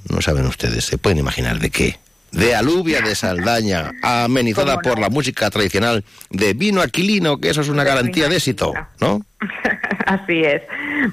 no saben ustedes, se pueden imaginar de qué de alubia de Saldaña, amenizada por la música tradicional de vino aquilino, que eso es una garantía de éxito, ¿no? Así es.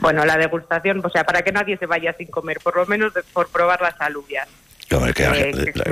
Bueno, la degustación, o sea, para que nadie se vaya sin comer, por lo menos por probar las alubias. que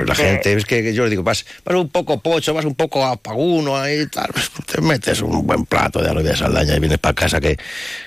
la, gente, es que yo le digo, vas, vas, un poco pocho, vas un poco apaguno ahí, tal, pues, te metes un buen plato de alubia de saldaña y vienes para casa que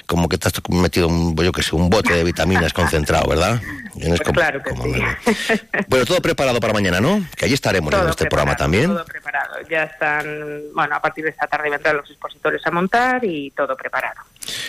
como que te has metido un, yo que sé, un bote de vitaminas concentrado, ¿verdad? Pues claro que sí. Bueno, todo preparado para mañana, ¿no? Que allí estaremos en este programa también. Todo preparado. Ya están, bueno, a partir de esta tarde vendrán los expositores a montar y todo preparado.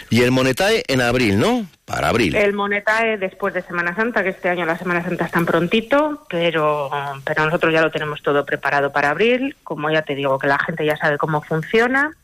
Y el Monetae en abril, ¿no? Para abril. El Monetae después de Semana Santa, que este año la Semana Santa está tan prontito, pero, pero nosotros ya lo tenemos todo preparado para abril. Como ya te digo, que la gente ya sabe cómo funciona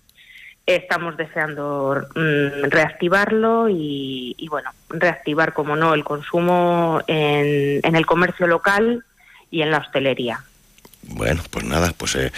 Estamos deseando mm, reactivarlo y, bueno, reactivar, como no, el consumo en, el comercio local y en la hostelería. Bueno, pues nada, pues eh,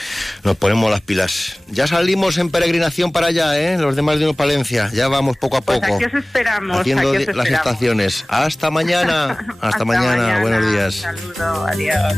nos ponemos las pilas. Ya salimos en peregrinación para allá, ¿eh? Los demás de Palencia. Ya vamos poco a pues poco. aquí os esperamos. Haciendo las estaciones. Hasta mañana. Hasta, mañana. Buenos días. saludo. Adiós.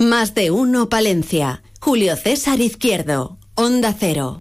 Más de uno Palencia. Julio César Izquierdo. Onda Cero.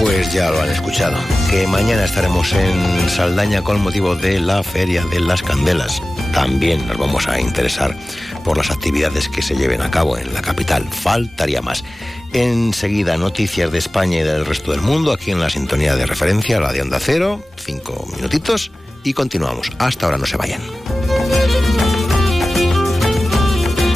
pues ya lo han escuchado, que mañana estaremos en Saldaña con motivo de la Feria de las Candelas. También nos vamos a interesar por las actividades que se lleven a cabo en la capital. Faltaría más. Enseguida noticias de España y del resto del mundo aquí en la sintonía de referencia, la de Onda Cero, cinco minutitos y continuamos. Hasta ahora no se vayan.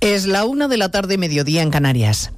Es la una de la tarde, mediodía en Canarias.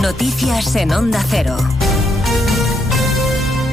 Noticias en Onda Cero.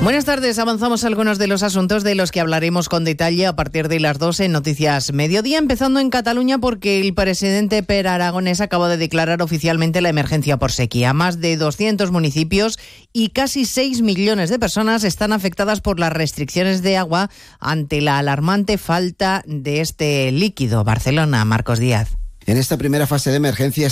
Buenas tardes, avanzamos algunos de los asuntos de los que hablaremos con detalle a partir de las 12 en Noticias Mediodía, empezando en Cataluña porque el presidente Per Aragonés acaba de declarar oficialmente la emergencia por sequía. Más de 200 municipios y casi 6 millones de personas están afectadas por las restricciones de agua ante la alarmante falta de este líquido. Barcelona, Marcos Díaz. En esta primera fase de emergencia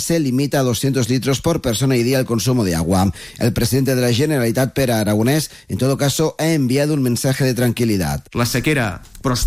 se limita a 200 litros por persona y día el consumo de agua. El presidente de la Generalitat, Pere Aragonés, en todo caso, ha enviado un mensaje de tranquilidad. La sequera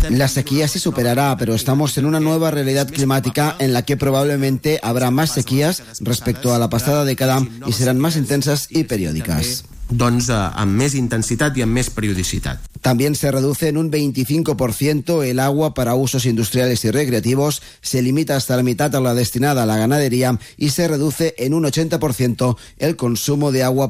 la sequía se superará, pero estamos en una nueva realidad climática en la que probablemente habrá más sequías respecto a la pasada década y serán más intensas y periódicas. Doncs, eh, amb més intensitat i amb més periodicitat. También se reduce en un 25% el agua para usos industriales y recreativos, se limita hasta la mitad a la destinada a la ganadería y se reduce en un 80% el consumo de agua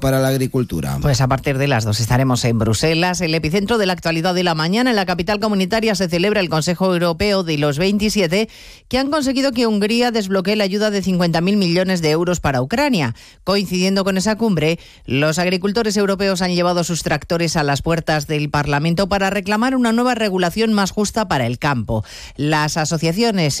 para la agricultura. Pues a partir de las dos estaremos en Bruselas, el epicentro de la actualidad de la mañana. En la capital comunitaria se celebra el Consejo Europeo de los 27 que han conseguido que Hungría desbloquee la ayuda de 50.000 millones de euros para Ucrania. Coincidiendo con esa cumbre, los agricultores europeos han llevado sus tractores a las puertas del Parlamento para reclamar una nueva regulación más justa para el campo. Las asociaciones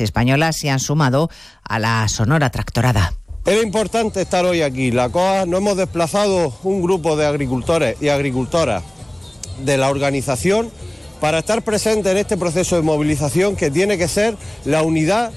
españolas se han sumado a la sonora tractorada. Era importante estar hoy aquí. La COA nos hemos desplazado un grupo de agricultores y agricultoras de la organización para estar presente en este proceso de movilización que tiene que ser la unidad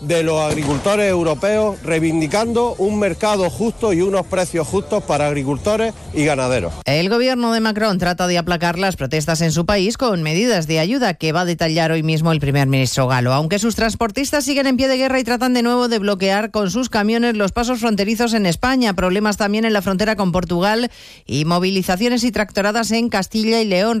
de los agricultores europeos reivindicando un mercado justo y unos precios justos para agricultores y ganaderos. El gobierno de Macron trata de aplacar las protestas en su país con medidas de ayuda que va a detallar hoy mismo el primer ministro galo. Aunque sus transportistas siguen en pie de guerra y tratan de nuevo de bloquear con sus camiones los pasos fronterizos en España, problemas también en la frontera con Portugal y movilizaciones y tractoradas en Castilla y León.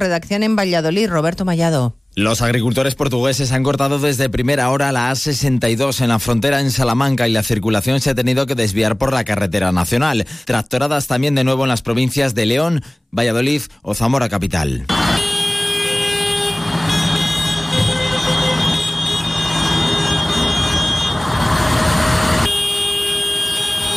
Redacción en Valladolid, Roberto Mallado. Los agricultores portugueses han cortado desde primera hora la A62 en la frontera en Salamanca y la circulación se ha tenido que desviar por la carretera nacional. Tractoradas también de nuevo en las provincias de León, Valladolid o Zamora capital.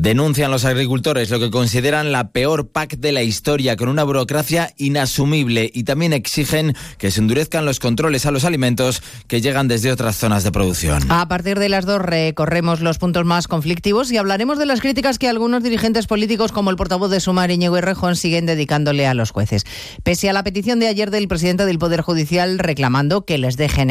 Denuncian los agricultores lo que consideran la peor PAC de la historia, con una burocracia inasumible y también exigen que se endurezcan los controles a los alimentos que llegan desde otras zonas de producción. A partir de las dos recorremos los puntos más conflictivos y hablaremos de las críticas que algunos dirigentes políticos, como el portavoz de Sumar, Iñigo Errejón, siguen dedicándole a los jueces. Pese a la petición de ayer del presidente del Poder Judicial reclamando que les dejen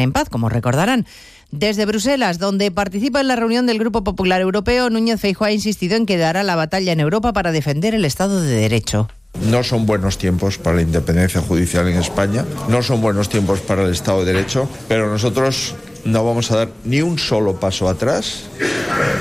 en paz, como recordarán. Desde Bruselas, donde participa en la reunión del Grupo Popular Europeo, Núñez Feijóo ha insistido en que dará la batalla en Europa para defender el Estado de Derecho. No son buenos tiempos para la independencia judicial en España, no son buenos tiempos para el Estado de Derecho, pero nosotros no vamos a dar ni un solo paso atrás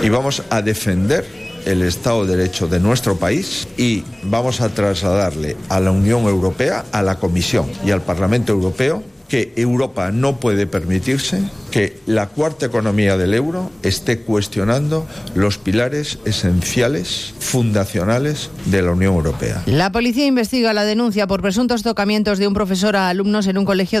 y vamos a defender el Estado de Derecho de nuestro país y vamos a trasladarle a la Unión Europea, a la Comisión y al Parlamento Europeo que Europa no puede permitirse que la cuarta economía del euro esté cuestionando los pilares esenciales, fundacionales de la Unión Europea. La policía investiga la denuncia por presuntos tocamientos de un profesor a alumnos en un colegio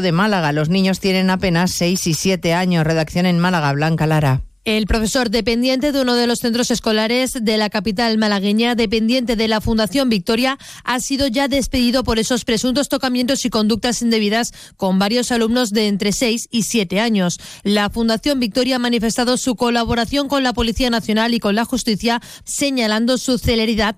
de Málaga. Los niños tienen apenas 6 y 7 años. Redacción en Málaga, Blanca Lara. El profesor dependiente de uno de los centros escolares de la capital malagueña, dependiente de la Fundación Victoria, ha sido ya despedido por esos presuntos tocamientos y conductas indebidas con varios alumnos de entre 6 y 7 años. La Fundación Victoria ha manifestado su colaboración con la Policía Nacional y con la Justicia, señalando su celeridad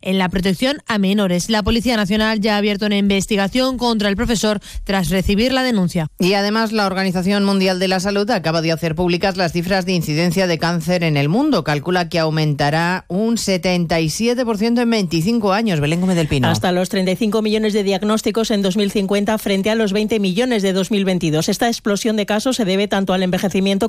en la protección a menores. La Policía Nacional ya ha abierto una investigación contra el profesor tras recibir la denuncia. Y además, la Organización Mundial de la Salud acaba de hacer públicas las cifras de incidencia incidencia de cáncer en el mundo. Calcula que aumentará un 77% en 25 años. Belén Gómez del Pino. Hasta los 35 millones de diagnósticos en 2050 frente a los 20 millones de 2022. Esta explosión de casos se debe tanto al envejecimiento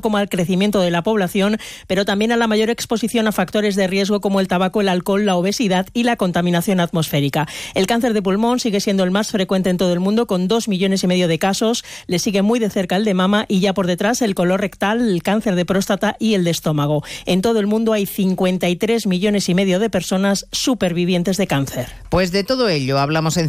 como al crecimiento de la población, pero también a la mayor exposición a factores de riesgo como el tabaco, el alcohol, la obesidad y la contaminación atmosférica. El cáncer de pulmón sigue siendo el más frecuente en todo el mundo, con 2 millones y medio de casos. Le sigue muy de cerca el de mama y ya por detrás el color rectal, el cáncer de próstata y el de estómago. En todo el mundo hay 53 millones y medio de personas supervivientes de cáncer. Pues de todo ello hablamos en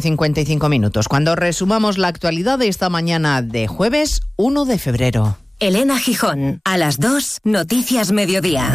55 minutos, cuando resumamos la actualidad de esta mañana de jueves 1 de febrero. Elena Gijón, a las 2, Noticias Mediodía.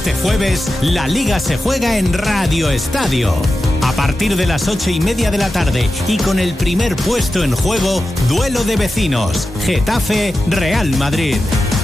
Este jueves, la liga se juega en Radio Estadio. A partir de las ocho y media de la tarde y con el primer puesto en juego, duelo de vecinos, Getafe Real Madrid.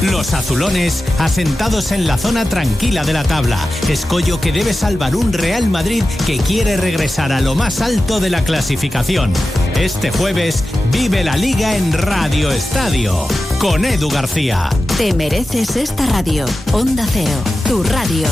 Los azulones asentados en la zona tranquila de la tabla, escollo que debe salvar un Real Madrid que quiere regresar a lo más alto de la clasificación. Este jueves vive la liga en Radio Estadio con Edu García. Te mereces esta radio. Onda Cero, tu radio.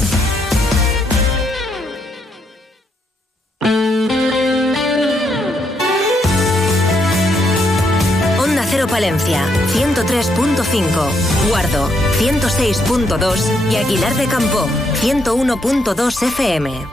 Palencia, 103.5. Guardo, 106.2. Y Aguilar de Campo, 101.2 FM.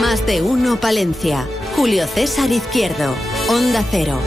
Más de uno Palencia. Julio César Izquierdo. Onda Cero.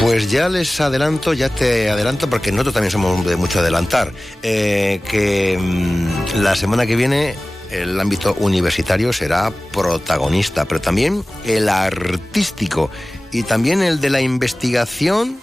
Pues ya les adelanto, ya te adelanto, porque nosotros también somos de mucho adelantar, eh, que mm, la semana que viene el ámbito universitario será protagonista, pero también el artístico y también el de la investigación,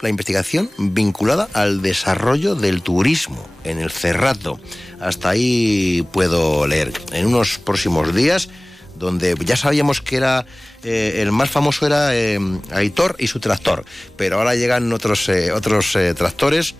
la investigación vinculada al desarrollo del turismo en el Cerrato. Hasta ahí puedo leer. En unos próximos días, donde ya sabíamos que era eh, el más famoso era eh, Aitor y su tractor, pero ahora llegan otros eh, otros tractores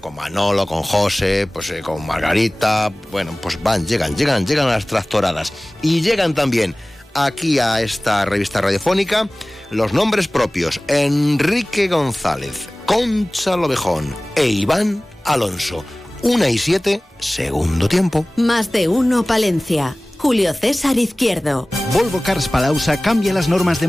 con Manolo, con José, pues eh, con Margarita, bueno, pues van, llegan, llegan, llegan las tractoradas y llegan también aquí a esta revista radiofónica los nombres propios Enrique González, Concha Lobejón e Iván Alonso. Una y siete, segundo tiempo. Más de uno Palencia. Julio César Izquierdo. Volvo Cars Palausa cambia las normas de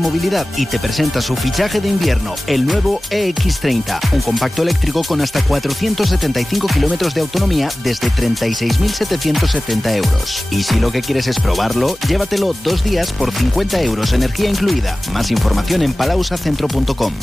movilidad y te presenta su fichaje de invierno, el nuevo EX30, un compacto eléctrico con hasta 475 kilómetros de autonomía desde 36.770 euros. Y si lo que quieres es probarlo, llévatelo dos días por 50 euros, energía incluida. Más información en palausacentro.com.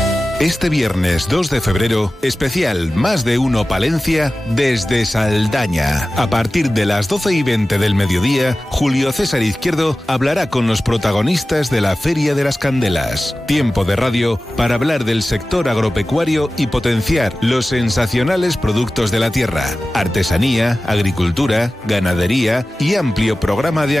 Este viernes 2 de febrero, especial Más de Uno Palencia desde Saldaña. A partir de las 12 y 20 del mediodía, Julio César Izquierdo hablará con los protagonistas de la Feria de las Candelas. Tiempo de radio para hablar del sector agropecuario y potenciar los sensacionales productos de la tierra. Artesanía, agricultura, ganadería y amplio programa de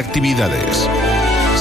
actividades.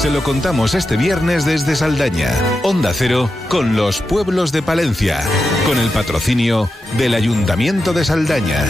Se lo contamos este viernes desde Saldaña, Onda Cero, con los pueblos de Palencia, con el patrocinio del Ayuntamiento de Saldaña.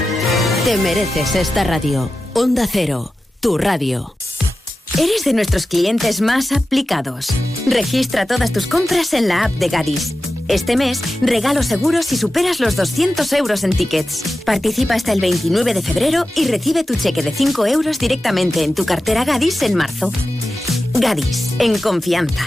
Te mereces esta radio. Onda Cero, tu radio. Eres de nuestros clientes más aplicados. Registra todas tus compras en la app de Gadis. Este mes, regalo seguro si superas los 200 euros en tickets. Participa hasta el 29 de febrero y recibe tu cheque de 5 euros directamente en tu cartera Gadis en marzo. Gadis, en confianza.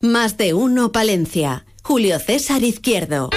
Más de uno Palencia. Julio César Izquierdo.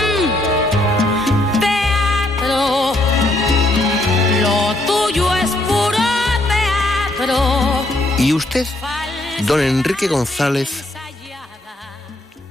Teatro, lo tuyo es puro teatro. ¿Y usted, don Enrique González,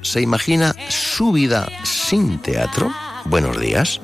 se imagina su vida sin teatro? Buenos días.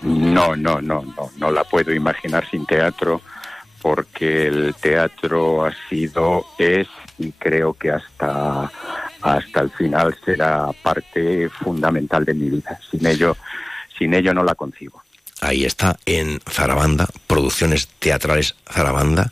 No, no, no, no, no la puedo imaginar sin teatro porque el teatro ha sido, es y creo que hasta, hasta el final será parte fundamental de mi vida. Sin ello, sin ello no la concibo. Ahí está, en Zarabanda, Producciones Teatrales Zarabanda.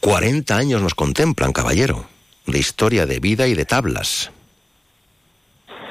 40 años nos contemplan, caballero, de historia de vida y de tablas.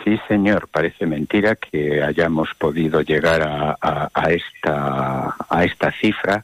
Sí, señor, parece mentira que hayamos podido llegar a, a- a esta, a esta cifra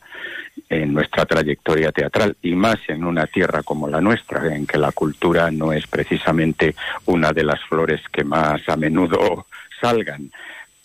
en nuestra trayectoria teatral y más en una tierra como la nuestra, en que la cultura no es precisamente una de las flores que más a menudo salgan.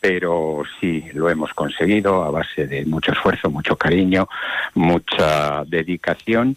Pero sí, lo hemos conseguido a base de mucho esfuerzo, mucho cariño, mucha dedicación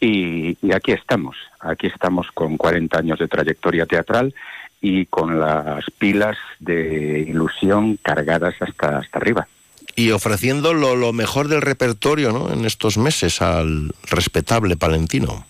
y, aquí estamos, aquí estamos con 40 años de trayectoria teatral y con las pilas de ilusión cargadas hasta, hasta arriba. Y ofreciendo lo, lo mejor del repertorio ¿no? en estos meses al respetable palentino.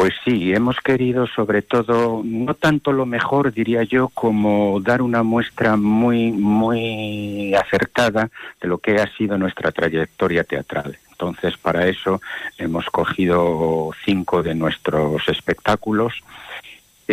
Pues sí, hemos querido sobre todo, no tanto lo mejor, diría yo, como dar una muestra muy, muy acertada de lo que ha sido nuestra trayectoria teatral. Entonces, para eso hemos cogido cinco de nuestros espectáculos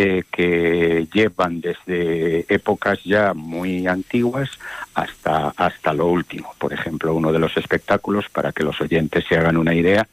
eh, que llevan desde épocas ya muy antiguas hasta, hasta lo último. Por ejemplo, uno de los espectáculos, para que los oyentes se hagan una idea,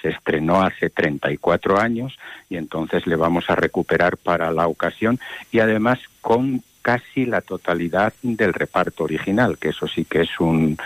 se estrenó hace 34 años y entonces le vamos a recuperar para la ocasión y además con casi la totalidad del reparto original, que eso sí que es un,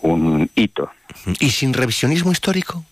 un hito. ¿Y sin revisionismo histórico?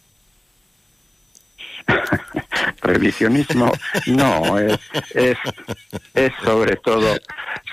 revisionismo no es, es, es sobre todo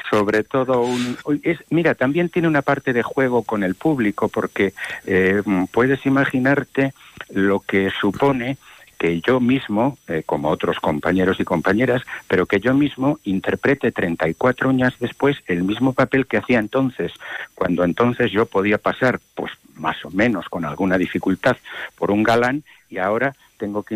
sobre todo un es mira también tiene una parte de juego con el público porque eh, puedes imaginarte lo que supone que yo mismo, eh, como otros compañeros y compañeras, pero que yo mismo interprete 34 años después el mismo papel que hacía entonces, cuando entonces yo podía pasar, pues más o menos con alguna dificultad, por un galán y ahora tengo que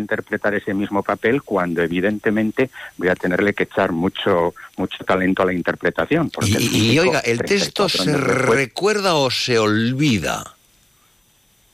interpretar ese mismo papel cuando evidentemente voy a tenerle que echar mucho mucho talento a la interpretación. Porque y, el y oiga, ¿el texto se recuerda o se olvida?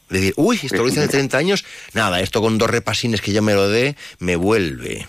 Decir, uy, esto lo hice hace 30 años, nada, esto con dos repasines que ya me lo dé, me vuelve.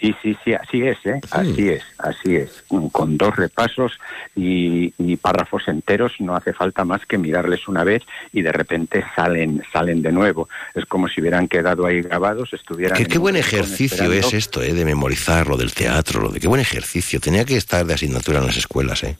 Sí, sí, sí, así es, ¿eh? así es, así es. Con dos repasos y, y, párrafos enteros no hace falta más que mirarles una vez y de repente salen, salen de nuevo. Es como si hubieran quedado ahí grabados, estuvieran. Qué, qué buen ejercicio es esto, ¿eh? De memorizar lo del teatro, lo de qué buen ejercicio. Tenía que estar de asignatura en las escuelas, ¿eh?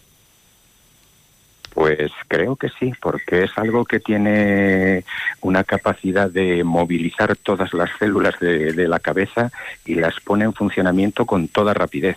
Pues creo que sí, porque es algo que tiene una capacidad de movilizar todas las células de, de la cabeza y las pone en funcionamiento con toda rapidez.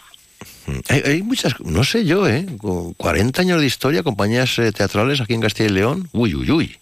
Hay, hay, muchas, no sé yo, ¿eh? Con 40 años de historia, compañías eh, teatrales aquí en Castilla y León, uy, uy, uy.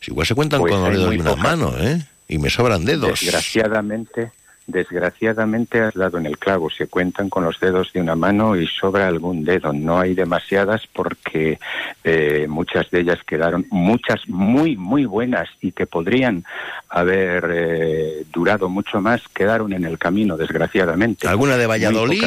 Si igual se cuentan Pues con los dedos de una mano, ¿eh? Y me sobran dedos. Desgraciadamente, desgraciadamente has dado en el clavo. Se cuentan con los dedos de una mano y sobra algún dedo. No hay demasiadas porque eh, muchas de ellas quedaron, muchas muy, muy buenas y que podrían haber eh, durado mucho más, quedaron en el camino, desgraciadamente. ¿Alguna de Valladolid?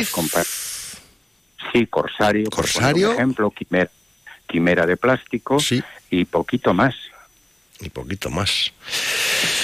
Sí, Corsario, por Corsario. un ejemplo, Quimera, Quimera de plástico y poquito más. Y poquito más.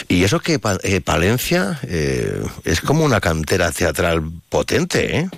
Y eso que eh, Palencia eh, es como una cantera teatral potente, ¿eh?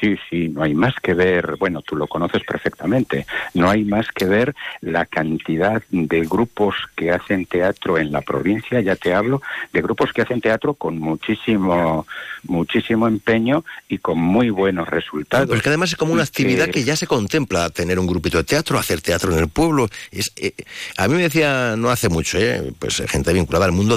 Sí, sí, no hay más que ver, bueno, tú lo conoces perfectamente, no hay más que ver la cantidad de grupos que hacen teatro en la provincia, ya te hablo, de grupos que hacen teatro con muchísimo, muchísimo empeño y con muy buenos resultados. Pero es que además es como una actividad que- que ya se contempla, tener un grupito de teatro, hacer teatro en el pueblo. Es, eh, a mí me decía no hace mucho, eh, pues gente vinculada al mundo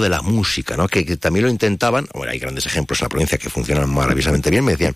de la música, ¿no? que, que también lo intentaban. Bueno, hay grandes ejemplos en la provincia que funcionan maravillosamente bien. Me decían,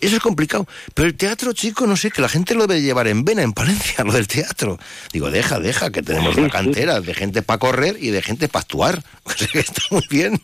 eso es complicado, pero el teatro, chico, no sé, que la gente lo debe llevar en vena en Palencia, lo del teatro. Digo, deja, deja, que tenemos una cantera de gente para correr y de gente para actuar. O sea, que está muy bien.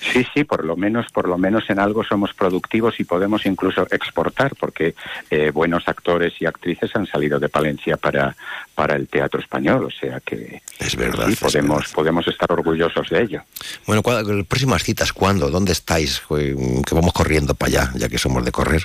Sí, sí, por lo menos, por lo menos en algo somos productivos y podemos incluso exportar, porque eh, buenos actores y actrices han salido de Palencia para, para el teatro español, o sea que es verdad, sí, es podemos, podemos estar orgullosos de ello. Bueno, ¿cuándo- próximas citas, ¿cuándo? ¿Dónde estáis? Eh, Que vamos corriendo para allá, ya que somos de correr.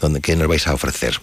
¿Dónde, ¿Qué nos vais a ofrecer?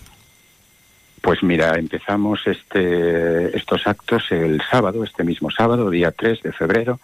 Pues mira, empezamos este, estos actos el sábado, este mismo sábado, día 3 de febrero,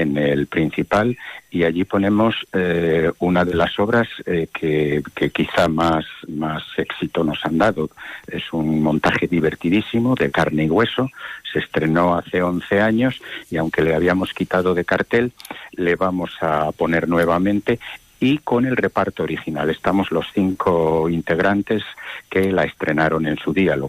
en el principal, y allí ponemos eh, una de las obras eh, que, que quizá más, más éxito nos han dado. Es un montaje divertidísimo de carne y hueso, se estrenó hace 11 años y aunque le habíamos quitado de cartel, le vamos a poner nuevamente y con el reparto original. Estamos los cinco integrantes que la estrenaron en su día, lo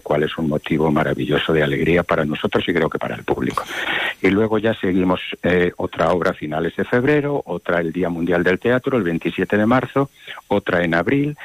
cual es un motivo maravilloso de alegría para nosotros y creo que para el público. Y luego ya seguimos eh, otra obra a finales de febrero, otra el Día Mundial del Teatro, el 27 de marzo, otra en abril,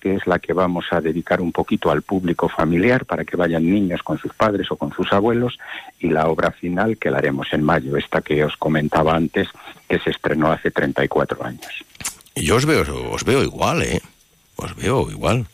que es la que vamos a dedicar un poquito al público familiar para que vayan niños con sus padres o con sus abuelos y la obra final que la haremos en mayo, esta que os comentaba antes, que se estrenó hace 34 años. Yo os veo, os veo igual, ¿eh? Os veo igual.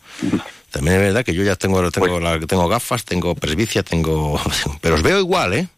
También es verdad que yo ya tengo, tengo, la, tengo gafas, tengo presbicia, tengo... Pero os veo igual, ¿eh?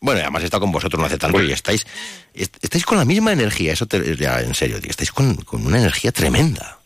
Bueno, además he estado con vosotros no hace tanto y estáis, est- estáis con la misma energía, eso te, ya en serio, tío, estáis con, con una energía tremenda.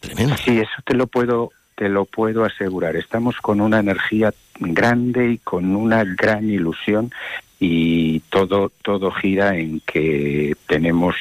Tremenda. Sí, eso te lo puedo te lo puedo asegurar. Estamos con una energía grande y con una gran ilusión y todo todo gira en que tenemos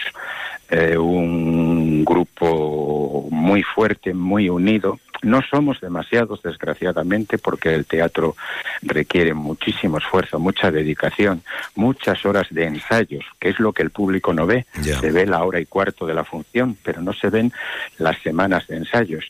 eh, un grupo muy fuerte, muy unido. No somos demasiados, desgraciadamente, porque el teatro requiere muchísimo esfuerzo, mucha dedicación, muchas horas de ensayos, que es lo que el público no ve. Se ve la hora y cuarto de la función, pero no se ven las semanas de ensayos.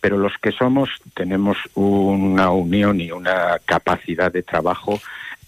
Pero los que somos tenemos una unión y una capacidad de trabajo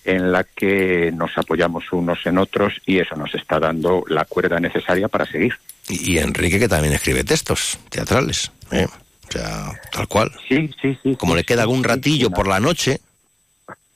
en la que nos apoyamos unos en otros y eso nos está dando la cuerda necesaria para seguir. Y, y Enrique que también escribe textos teatrales, ¿eh? O sea, tal cual. Sí, sí, sí. Como le queda algún ratillo por la noche,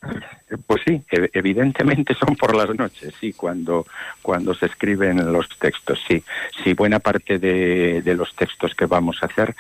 Pues sí, e- evidentemente son por las noches, sí, cuando, cuando se escriben los textos, sí. Sí, buena parte de, los textos que vamos a hacer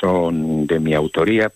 son de mi autoría,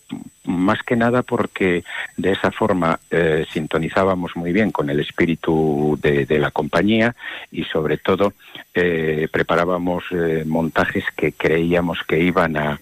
más que nada porque de esa forma eh, sintonizábamos muy bien con el espíritu de, la compañía y sobre todo eh, preparábamos eh, montajes que creíamos que iban a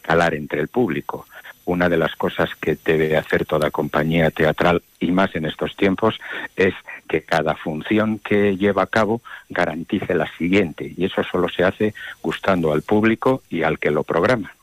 calar entre el público una de las cosas que debe hacer toda compañía teatral y más en estos tiempos es que cada función que lleva a cabo garantice la siguiente y eso solo se hace gustando al público y al que lo programa.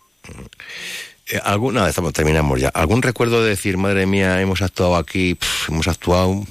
eh, alguna vez terminamos ya. ¿Algún recuerdo de decir, madre mía, hemos actuado aquí, hemos actuado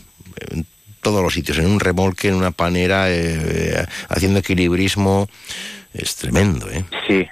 en todos los sitios, en un remolque, en una panera, eh, haciendo equilibrismo? Es tremendo, ¿eh? Sí,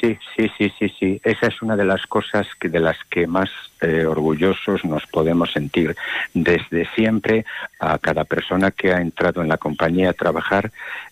sí, sí, sí, sí, sí. Esa es una de las cosas que de las que más eh, orgullosos nos podemos sentir. Desde siempre a cada persona que ha entrado en la compañía a trabajar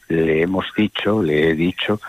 le hemos dicho, le he dicho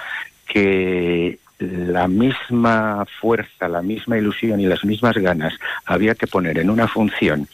que la misma fuerza, la misma ilusión y las mismas ganas había que poner en una función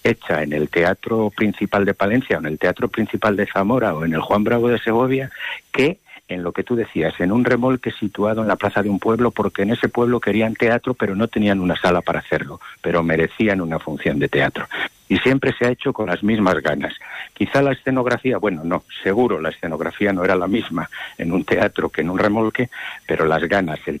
hecha en el Teatro Principal de Palencia o en el Teatro Principal de Zamora o en el Juan Bravo de Segovia que en lo que tú decías, en un remolque situado en la plaza de un pueblo, porque en ese pueblo querían teatro, pero no tenían una sala para hacerlo, pero merecían una función de teatro. Y siempre se ha hecho con las mismas ganas. Quizá la escenografía, bueno, no, seguro la escenografía no era la misma en un teatro que en un remolque, pero las ganas, el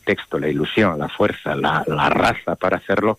texto, la ilusión, la fuerza, la, la raza para hacerlo,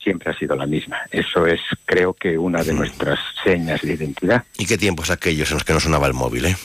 siempre ha sido la misma. Eso es, creo que, una de nuestras señas de identidad. ¿Y qué tiempos aquellos en los que no sonaba el móvil, eh?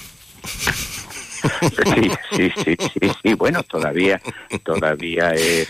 Sí, sí, sí, sí, sí. Bueno, todavía, todavía es,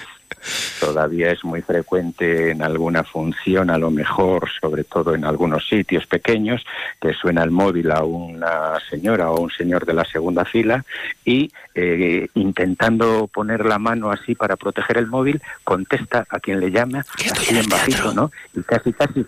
todavía es muy frecuente en alguna función, a lo mejor, sobre todo en algunos sitios pequeños, que suena el móvil a una señora o un señor de la segunda fila y eh, intentando poner la mano así para proteger el móvil, contesta a quien le llama, así en bajito, ¿no? Y casi, casi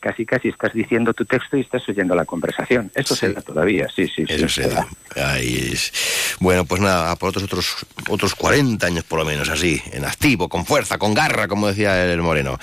casi casi estás diciendo tu texto y estás oyendo la conversación. Eso se da todavía, sí, sí, sí. Eso se da. Ahí es. Bueno, pues nada, por otros otros otros 40 años por lo menos, así, en activo, con fuerza, con garra, como decía el Moreno,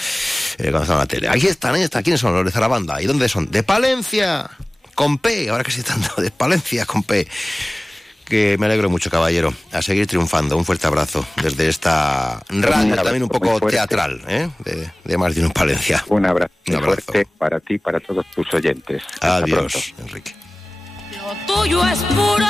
eh, cuando estaba en la tele. Aquí están, ahí están. ¿Quiénes son los de Zarabanda? ¿Y dónde son? De Palencia, con P, ahora que se están de Palencia, con P. Que me alegro mucho, caballero. A seguir triunfando. Un fuerte abrazo desde esta radio, abrazo también un poco teatral, ¿eh? De, de más de uno en Palencia. Un abrazo, Un abrazo. fuerte para ti y para todos tus oyentes. Hasta Adiós, pronto. Enrique. Lo tuyo es puro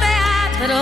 teatro,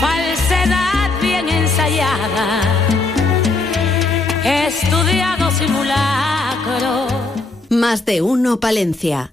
falsedad bien ensayada, estudiado simulacro. Más de uno Palencia.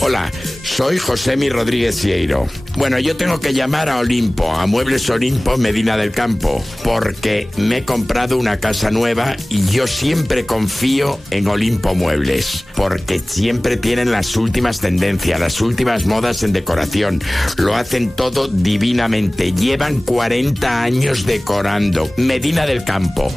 Hola, soy Josemi Rodríguez Sieiro. Bueno, yo tengo que llamar a Olimpo, a Muebles Olimpo Medina del Campo, porque me he comprado una casa nueva y yo siempre confío en Olimpo Muebles, porque siempre tienen las últimas tendencias, las últimas modas en decoración. Lo hacen todo divinamente. Llevan 40 años decorando. Medina del Campo,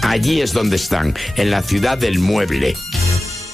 allí es donde están, en la ciudad del mueble.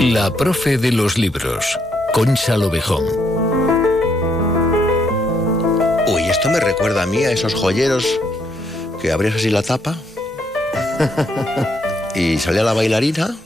La profe de los libros, Concha Lobejón. Uy, esto me recuerda a mí a esos joyeros que abrías así la tapa y salía la bailarina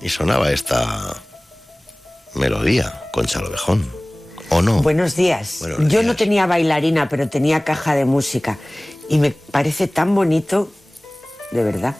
y sonaba esta melodía, Concha Lobejón. ¿O no? Buenos días. Buenos Yo no tenía bailarina, pero tenía caja de música. Y me parece tan bonito, de verdad.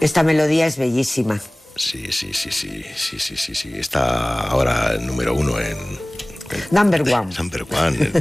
Esta melodía es bellísima. Sí, sí, sí, sí, sí, sí, sí, sí. Está ahora el número uno en... Number one. Number one.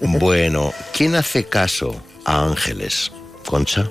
bueno, ¿quién hace caso a Ángeles? Concha.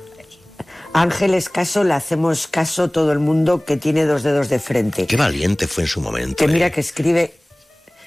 Ángeles caso, le hacemos caso todo el mundo que tiene dos dedos de frente. Qué valiente fue en su momento. Que mira ¿eh? que escribe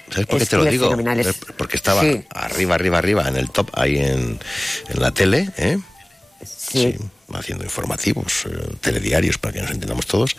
¿Sabes por qué te lo digo? Eh, Porque estaba Sí. arriba, arriba, arriba, en el top, ahí en, en la tele, ¿eh? Sí. Haciendo informativos, eh, telediarios, para que nos entendamos todos.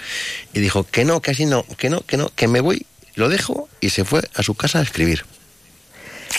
Y dijo que no, que así no, que no, que no, que me voy, lo dejo y se fue a su casa a escribir.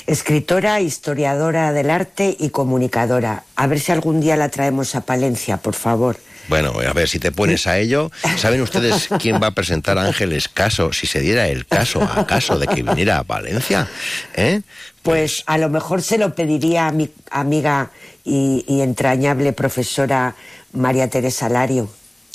Escritora, historiadora del arte y comunicadora. A ver si algún día la traemos a Palencia, por favor. Bueno, a ver, si te pones a ello, ¿saben ustedes quién va a presentar a Ángeles Caso si se diera el caso, acaso, de que viniera a Valencia? ¿Eh? Pues a lo mejor se lo pediría a mi amiga y, y entrañable profesora María Teresa Lario.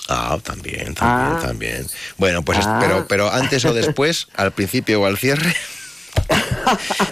Ah, también, también, Ah. también. Bueno, pues es- Ah. pero, pero antes o después, al principio o al cierre.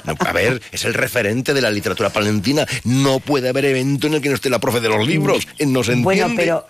No, a ver, es el referente de la literatura palentina. No puede haber evento en el que no esté la profe de los libros. No se entiende. Bueno, pero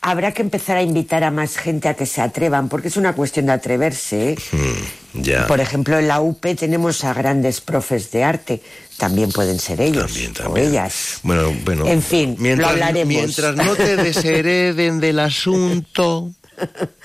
habrá que empezar a invitar a más gente a que se atrevan, porque es una cuestión de atreverse. ¿eh? Hmm, ya. Por ejemplo, en la UP tenemos a grandes profes de arte. También pueden ser ellos o ellas. Bueno, bueno. En fin, mientras, lo hablaremos. Mientras no te deshereden del asunto.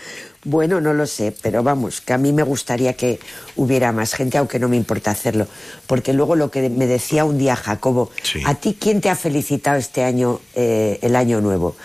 Bueno, no lo sé, pero vamos, que a mí me gustaría que hubiera más gente, aunque no me importa hacerlo. Porque luego lo que me decía un día Jacobo, ¿a ti quién te ha felicitado este año, eh, el año nuevo?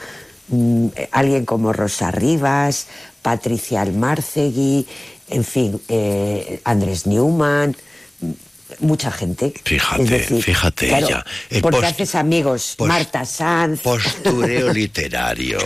Mm, eh, alguien como Rosa Rivas, Patricia Almárcegui, en fin, eh, Andrés Newman, mucha gente. Fíjate, decir, fíjate claro, ella. El porque post- haces amigos, post- Marta Sanz. Postureo literario.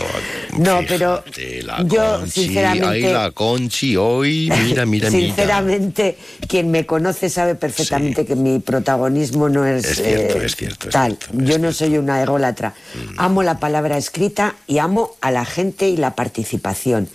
No, pero la yo, Conchi, sinceramente- Ay, la Conchi, hoy, mira, mira, mira. Sinceramente, quien me conoce sabe perfectamente que mi protagonismo no es, Es cierto, eh, es cierto, es tal. Yo no soy una ególatra. Mm. Amo la palabra escrita y amo a la gente y la participación.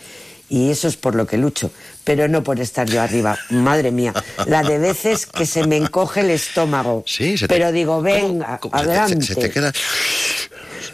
Y eso es por lo que lucho, pero no por estar yo arriba. Madre mía, la de veces que se me encoge el estómago. Sí, se te- pero digo, venga, ¿Cómo? Se te- adelante. se te queda-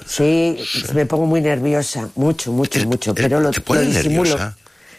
Sí, me pongo muy nerviosa, mucho, mucho, mucho, pero lo, te lo disimulo. nerviosa?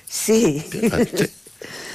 Sí.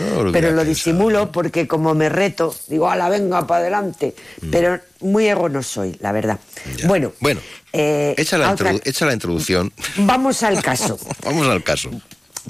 No pero lo disimulo porque como me reto, digo, ala, venga, para adelante. Mm. Pero muy ego no soy, la verdad. Bueno, Bueno, eh, echa la, otra- introdu- echa la introducción. vamos al caso. Vamos al caso.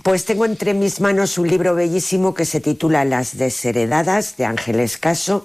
Pues tengo entre mis manos un libro bellísimo que se titula Las desheredadas de Ángeles Caso,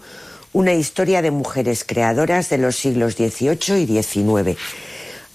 una historia de mujeres creadoras de los siglos XVIII y XIX.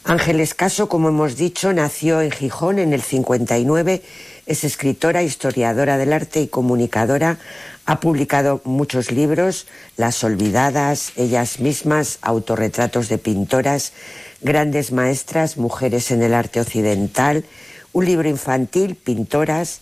Ángeles Caso, como hemos dicho, nació en Gijón en el 59, Es escritora, historiadora del arte y comunicadora. Ha publicado muchos libros, Las Olvidadas, Ellas mismas, Autorretratos de pintoras, Grandes Maestras, Mujeres en el Arte Occidental, un libro infantil, Pintoras,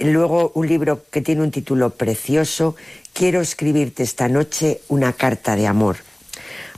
luego un libro que tiene un título precioso, Quiero escribirte esta noche una carta de amor.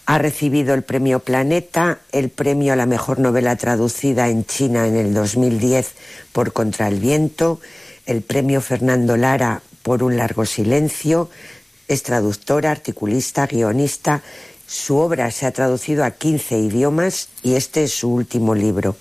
Ha recibido el premio Planeta, el premio a la mejor novela traducida en China en el 2010 por Contra el Viento, el premio Fernando Lara por Un largo silencio. Es traductora, articulista, guionista. Su obra se ha traducido a 15 idiomas y este es su último libro.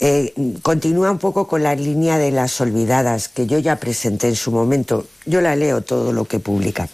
Eh, continúa un poco con la línea de las olvidadas que yo ya presenté en su momento. Yo la leo todo lo que publica.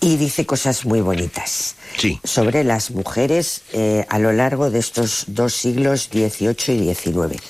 Y dice cosas muy bonitas Sí. sobre las mujeres eh, a lo largo de estos dos siglos XVIII y XIX.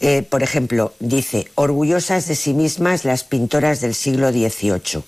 Eh, por ejemplo, dice, orgullosas de sí mismas las pintoras del siglo XVIII,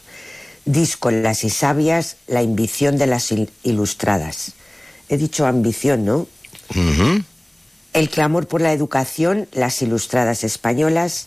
díscolas y sabias la ambición de las il- ilustradas. He dicho ambición, ¿no? El clamor por la educación, las ilustradas españolas,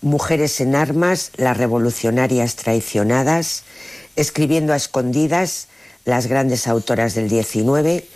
mujeres en armas, las revolucionarias traicionadas, escribiendo a escondidas, las grandes autoras del 19,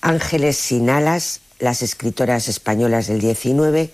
ángeles sin alas, las escritoras españolas del 19,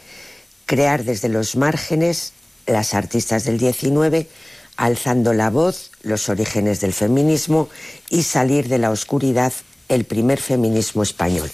crear desde los márgenes, las artistas del 19, alzando la voz, los orígenes del feminismo y salir de la oscuridad, el primer feminismo español.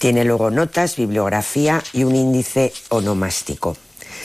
Tiene luego notas, bibliografía y un índice onomástico.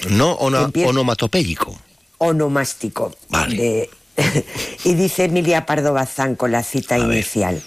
No onomatopéyico. Onomástico. De- y dice Emilia Pardo Bazán con la cita inicial.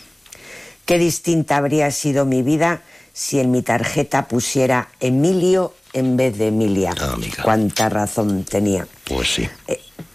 Qué distinta habría sido mi vida si en mi tarjeta pusiera Emilio en vez de Emilia. Cuánta razón tenía. Pues sí.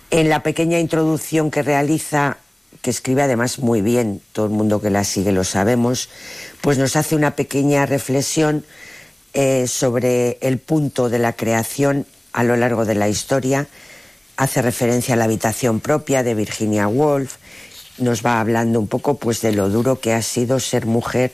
En la pequeña introducción que realiza, que escribe además muy bien, todo el mundo que la sigue lo sabemos, pues nos hace una pequeña reflexión eh, sobre el punto de la creación a lo largo de la historia. Hace referencia a la habitación propia de Virginia Woolf. Nos va hablando un poco pues de lo duro que ha sido ser mujer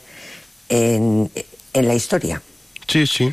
en, en la historia. Sí, sí.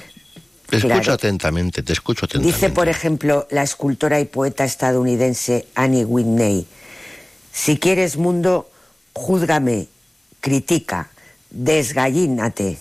Te escucho atentamente, te escucho atentamente. Dice, por ejemplo, la escultora y poeta estadounidense Annie Whitney, si quieres mundo, júzgame, critica, desgallínate.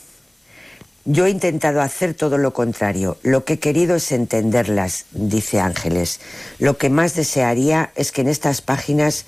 Yo he intentado hacer todo lo contrario. Lo que he querido es entenderlas, dice Ángeles. Lo que más desearía es que en estas páginas,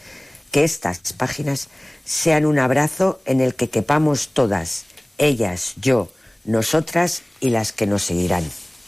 que estas páginas sean un abrazo en el que quepamos todas, ellas, yo, nosotras y las que nos seguirán.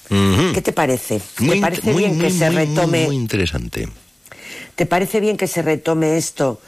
Ujú. ¿Qué te parece? Muy ¿Te parece muy, bien que se retome? Muy interesante. ¿Te parece bien que se retome esto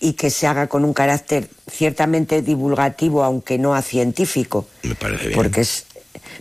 y que se haga con un carácter ciertamente divulgativo, aunque no a científico? Me parece bien. Porque es,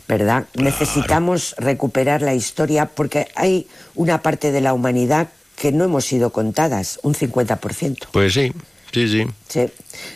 ¿verdad? Necesitamos recuperar la historia porque hay una parte de la humanidad que no hemos sido contadas, un 50%. Pues sí, sí, sí. Sí.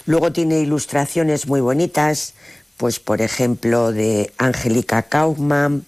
Luego tiene ilustraciones muy bonitas, pues por ejemplo de Angélica Kaufmann,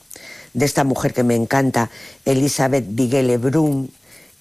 de esta mujer que me encanta, Elizabeth Bigele Brun,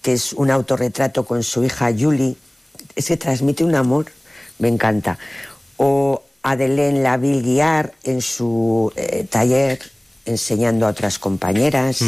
que es un autorretrato con su hija Julie. Ese transmite un amor, me encanta. O Madeleine Laville Guiar en su eh, taller enseñando a otras compañeras.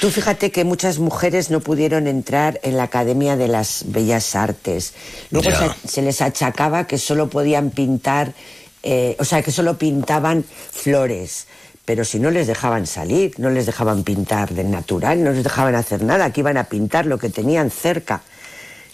Tú fíjate que muchas mujeres no pudieron entrar en la Academia de las Bellas Artes. Luego se, se les achacaba que solo podían pintar, eh, o sea, que solo pintaban flores. Pero si no les dejaban salir, no les dejaban pintar de natural, no les dejaban hacer nada, que iban a pintar lo que tenían cerca.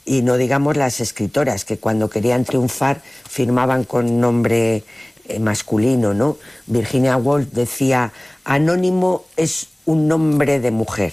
Y no digamos las escritoras, que cuando querían triunfar firmaban con nombre eh, masculino, ¿no? Virginia Woolf decía, anónimo es un nombre de mujer.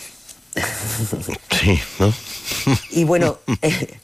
Sí, ¿no? Y bueno, eh,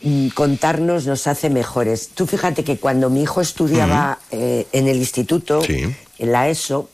contarnos nos hace mejores. Tú fíjate que cuando mi hijo estudiaba eh, en el instituto, Sí. en la ESO,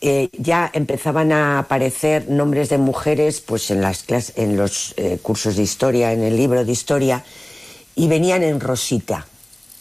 eh, ya empezaban a aparecer nombres de mujeres pues en, las clas- en los eh, cursos de historia, en el libro de historia, y venían en rosita,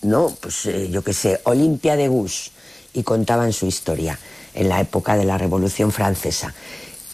¿no? Pues eh, yo qué sé, Olimpia de Gouges, y contaban su historia en la época de la Revolución Francesa.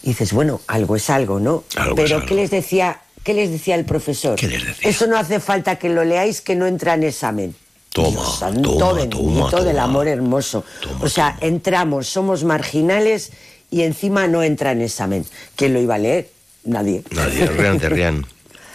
Y dices, bueno, algo es algo, ¿no? Algo es Pero algo. ¿qué les decía? ¿Qué les decía el profesor? Eso no hace falta que lo leáis, que no entra en examen. Toma, Dios santo toma, bendito toma, del amor hermoso. o sea, entramos, somos marginales y encima no entra en examen. ¿Quién lo iba a leer? Nadie. Nadie, rían, te rían.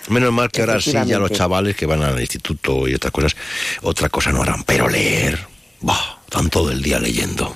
Menos mal que ahora sí ya los chavales que van al instituto y otras cosas, otra cosa no harán, pero leer, bah, están todo el día leyendo.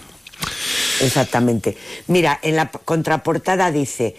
Exactamente. Mira, en la contraportada dice,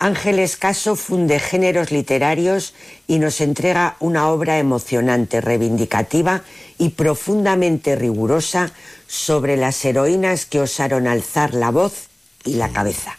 Ángel Escaso funde géneros literarios y nos entrega una obra emocionante, reivindicativa y profundamente rigurosa sobre las heroínas que osaron alzar la voz y la cabeza.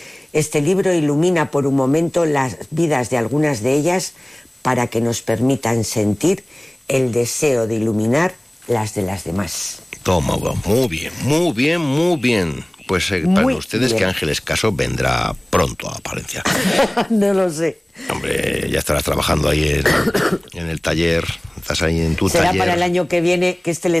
Este libro ilumina por un momento las vidas de algunas de ellas para que nos permitan sentir el deseo de iluminar las de las demás. Toma, muy bien, muy bien, muy bien. Pues eh, para ustedes que. Ángeles Caso vendrá pronto a Palencia. no lo sé. Hombre, ya estarás trabajando ahí en, en el taller, estás ahí en tu Será taller. para el año que viene, que este le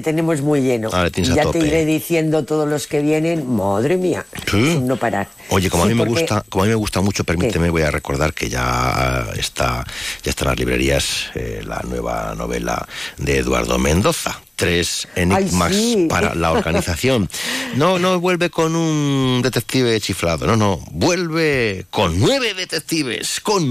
tenemos muy lleno. Ah, le tienes a ya tope. te iré diciendo todos los que vienen. Madre mía, Sí. sin no parar. Oye, como Sí, a mí me gusta, como a mí me gusta mucho, permíteme, voy a recordar que ya está, ya está en las librerías eh, la nueva novela de Eduardo Mendoza. Tres enigmas sí. para la organización. No, no vuelve con un detective chiflado, no, no, vuelve con nueve detectives, con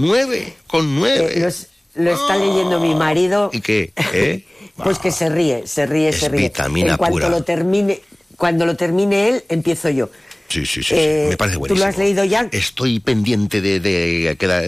nueve, con nueve. Eh, los- lo está leyendo mi marido. ¿Y qué? ¿Eh? Pues que se ríe, se ríe, se ríe. vitamina en cuanto pura. lo termine, cuando lo termine él, empiezo yo. Sí, sí, sí, sí, Eh, me parece ¿Tú buenísimo. lo has leído ya? Estoy pendiente de,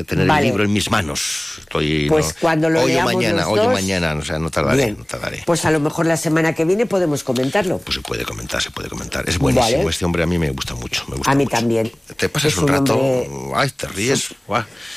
tener Vale. el libro en mis manos. Estoy, Pues no- cuando lo hoy o mañana, los hoy o mañana, o sea, no tardaré, Bien. no tardaré. Pues a lo mejor la semana que viene podemos comentarlo. Pues se puede comentar, se puede comentar. Es buenísimo. Vale. Este hombre a mí me gusta mucho. Me gusta A mí mucho. también. Te pasas Es un un rato, ay, te ríes.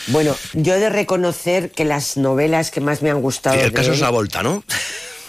Bueno, yo he de reconocer que las novelas que más me han gustado. Y el caso él- es la volta, ¿no?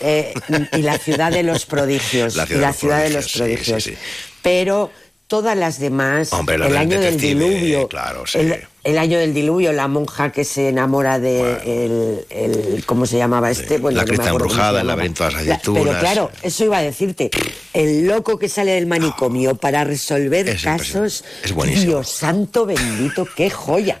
Eh, y la ciudad de los prodigios. La y ciudad la de los ciudad de los prodigios, sí, prodigios. sí, sí. Pero todas las demás, Hombre, la el del año del diluvio, claro, sí. el, el año del diluvio, la monja que se enamora de el, el- ¿cómo se llamaba este? Bueno, La no se embrujada, el laberinto de las La- pero claro, eso iba a decirte, el loco que sale del manicomio para resolver Es casos, Es buenísimo. Dios santo bendito, qué joya,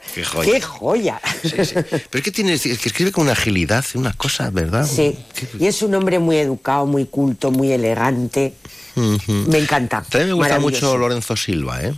Qué joya. qué joya. Pero es que tiene, es que escribe con una agilidad, una cosa, ¿verdad? Sí, y es un hombre muy educado, muy culto, muy elegante. Me encanta. También me gusta mucho Lorenzo Silva, ¿eh?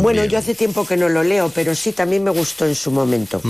Bueno, yo hace tiempo que no lo leo, pero sí también me gustó en su momento.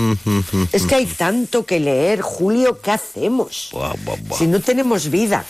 Es que hay tanto que leer, Julio, ¿qué hacemos? Buah, buah, buah. Si no tenemos vida.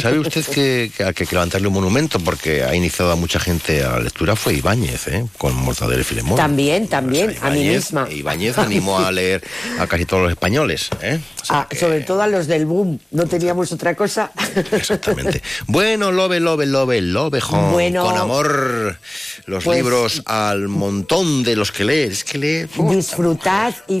¿Sabe usted que, que hay que levantarle un monumento porque ha iniciado a mucha gente a la lectura? Fue Ibáñez, ¿eh? Con Mortadelo y Filemón. También, también, a mí misma. Ibáñez animó a leer a casi todos los españoles, ¿eh? Ah, Sobre todo a los del boom. No teníamos otra cosa. Exactamente. Bueno, lobe, lobe, lobe, lobe, jon. Bueno. con amor los Pues- libros al montón de los que lees. Es que lee... Disfrutad y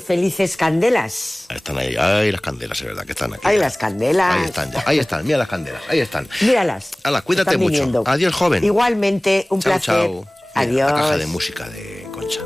felices candelas. están ahí, ay, las candelas, es verdad que están aquí. Ay, las candelas. Ahí están ya, ahí están, mira las candelas, ahí están. Míralas. Hala, cuídate Están mucho. viniendo. Adiós, joven. Igualmente, un Chao, placer. chao. Mira, Adiós. La caja de música de Concha.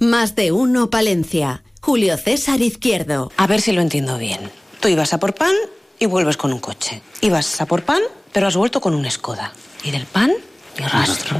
Más de uno Palencia. Julio César Izquierdo. A ver si lo entiendo bien. Tú ibas a por pan y vuelves con un coche. Ibas a por pan, pero has vuelto con un Skoda. Y del pan, ni rastro.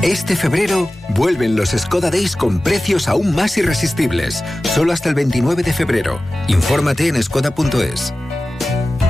Este febrero vuelven los Skoda Days con precios aún más irresistibles. Solo hasta el 29 de febrero. Infórmate en skoda.es.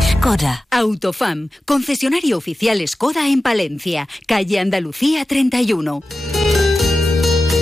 Skoda. Autofam, concesionario oficial Skoda en Palencia, calle Andalucía 31.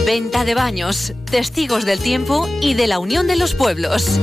Venta de baños, testigos del tiempo y de la unión de los pueblos.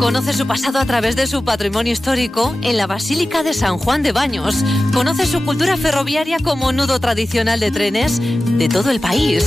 Conoce su pasado a través de su patrimonio histórico en la Basílica de San Juan de Baños. Conoce su cultura ferroviaria como nudo tradicional de trenes de todo el país.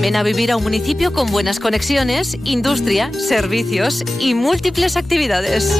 Ven a vivir a un municipio con buenas conexiones, industria, servicios y múltiples actividades.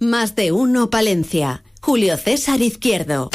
Más de uno Palencia. Julio César Izquierdo.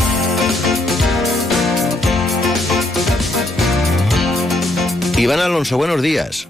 Iván Alonso, buenos días.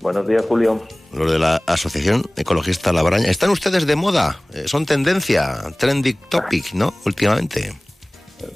Buenos días, Julio. Los de la Asociación Ecologista La Braña. ¿Están ustedes de moda? Eh, Son tendencia, trending topic, ¿no? Últimamente.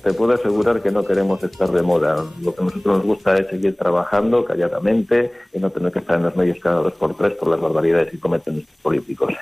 Te puedo asegurar que no queremos estar de moda. Lo que a nosotros nos gusta es seguir trabajando calladamente y no tener que estar en los medios cada dos por tres por las barbaridades que cometen nuestros políticos.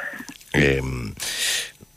Eh,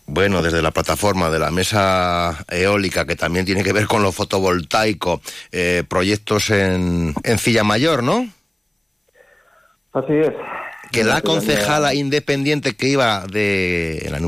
bueno, desde la plataforma de la mesa eólica, que también tiene que ver con lo fotovoltaico, eh, proyectos en, en Mayor, ¿no? Así es. Que la concejala independiente que iba de la,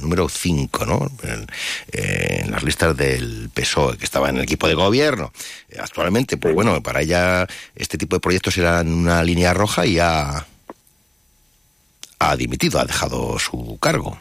número 5, ¿no? En, eh, en las listas del PSOE, que estaba en el equipo de gobierno. Eh, Actualmente, pues bueno, para ella este tipo de proyectos eran una línea roja y ha, ha dimitido, ha dejado su cargo.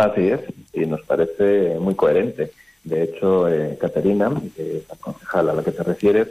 Así es, y nos parece muy coherente. De hecho, eh, Caterina, es la concejala a la que te refieres,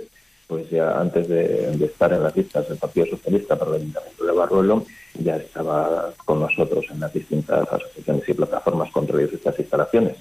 pues ya antes de, de estar en las listas del Partido Socialista para el Ayuntamiento de Barruelo, ya estaba con nosotros en las distintas asociaciones y plataformas contra estas instalaciones.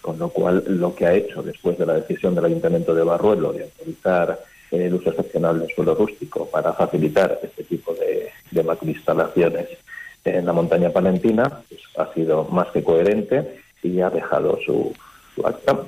Con lo cual, lo que ha hecho después de la decisión del Ayuntamiento de Barruelo de autorizar eh, el uso excepcional del suelo rústico para facilitar este tipo de, de macroinstalaciones en la montaña palentina, pues, ha sido más que coherente y ha dejado su, su acta.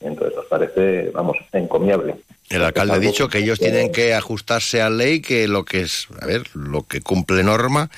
Entonces nos parece, vamos, encomiable. El alcalde ha dicho que ellos tienen que ajustarse a ley, que lo que es, a ver, lo que cumple norma,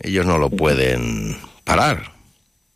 ellos no lo pueden parar.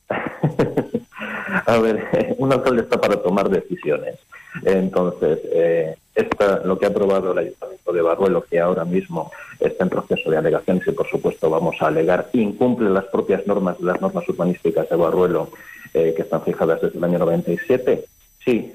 A ver, un alcalde está para tomar decisiones. Entonces, eh, esta, lo que ha aprobado el Ayuntamiento de Barruelo, que ahora mismo está en proceso de alegaciones y, por supuesto, vamos a alegar, incumple las propias normas, las normas urbanísticas de Barruelo, eh, que están fijadas desde el año 97. Sí.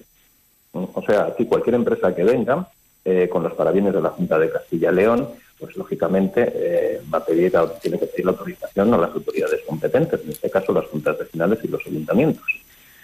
O sea, aquí cualquier empresa que venga eh, con los parabienes de la Junta de Castilla y León, pues lógicamente eh, va a pedir, tiene que pedir la autorización a las autoridades competentes, en este caso las juntas vecinales y los ayuntamientos.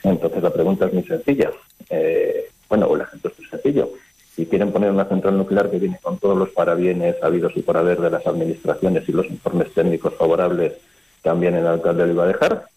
Entonces la pregunta es muy sencilla. Eh, bueno, o el ejemplo es muy sencillo. Si quieren poner una central nuclear que viene con todos los parabienes habidos y por haber de las administraciones y los informes técnicos favorables, también el alcalde lo iba a dejar.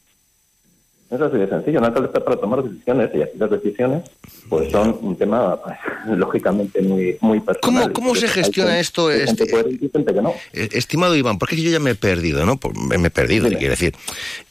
Es así de sencillo. Un alcalde está para tomar decisiones y aquí las decisiones pues son un tema lógicamente muy, muy personal. ¿Cómo, cómo se gestiona esto? hay Este, que no. Eh, Estimado Iván, porque yo ya me he perdido, ¿no? Me he perdido, quiero decir.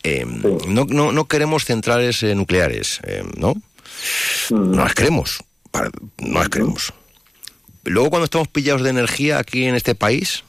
Eh, no, no, no queremos centrales eh, nucleares, eh, ¿no? Mm. No las para- no las queremos. Luego, cuando estamos pillados de energía aquí en este país,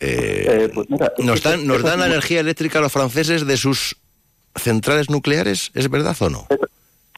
eh, Eh, pues mira, nos dan, nos dan la energía eléctrica a los franceses de sus centrales nucleares, ¿es verdad o no?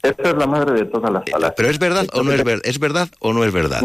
Esa es la madre de todas las salas. Pero es verdad o no es verdad, es verdad o no es verdad.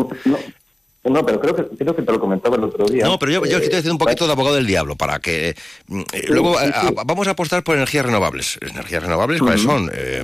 No, pero creo que, creo que te lo comentaba el otro día. No, pero yo, yo Eh, estoy haciendo un poquito de abogado del diablo para que mm, eh, luego sí, a- sí. a- vamos a apostar por energías renovables. Energías renovables, ¿cuáles son? Eh,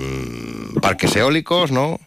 parques eólicos, ¿no?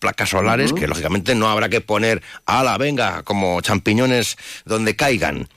Placas solares, que lógicamente no habrá que poner, ala, venga, como champiñones donde caigan.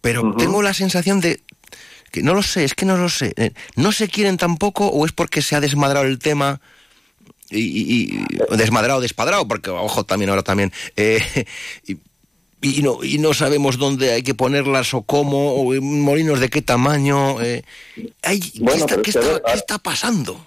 Pero tengo la sensación de que no lo sé, es que no lo sé. Eh, ¿No se quieren tampoco o es porque se ha desmadrado el tema? Y, y- y- desmadrado, despadrado, porque ojo también ahora también. eh, y, y no, y no sabemos dónde hay que ponerlas o cómo, o en molinos de qué tamaño. eh. Ay, ¿qué, Bueno, está, pero qué es que, está- a qué está pasando?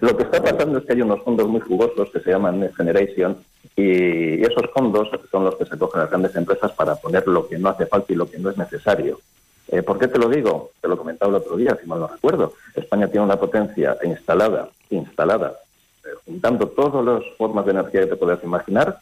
Lo que está pasando es que hay unos fondos muy jugosos que se llaman Generation y esos fondos son los que se cogen las grandes empresas para poner lo que no hace falta y lo que no es necesario. Eh, ¿Por qué te lo digo? Te lo comentaba el otro día, si mal no recuerdo. España tiene una potencia instalada, instalada, eh, juntando todas las formas de energía que te puedas imaginar,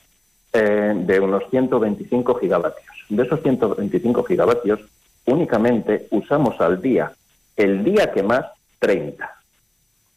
eh, de unos 125 gigavatios. De esos 125 gigavatios, únicamente usamos al día, el día que más, 30.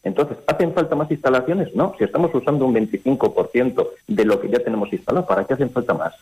Entonces, ¿hacen falta más instalaciones? No, si estamos usando un 25% de lo que ya tenemos instalado, ¿para qué hacen falta más?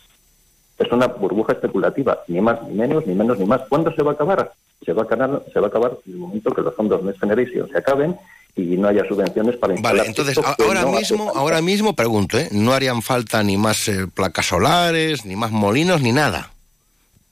Es una burbuja especulativa, ni más, ni menos, ni menos, ni más. ¿Cuándo se va a acabar? Se va a acabar, se va a acabar en el momento que los fondos Next Generation se acaben y no haya subvenciones para instalar. Vale, entonces ahora no mismo, ahora mismo pregunto, ¿eh? No harían falta ni más eh, placas solares, ni más molinos, ni nada.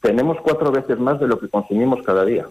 Tenemos cuatro veces más de lo que consumimos cada día.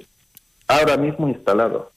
Ahora mismo instalado.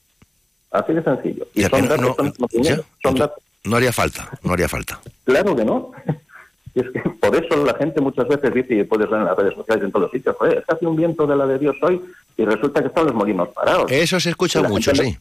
Así de sencillo. Y son datos, no- son son datos. No haría falta, no haría falta. Claro que no. Es que por eso la gente muchas veces dice, y puedes ver en las redes sociales en todos los sitios, joder, es que hace un viento de la de Dios hoy y resulta que están los molinos parados. Eso se escucha mucho, no- sí.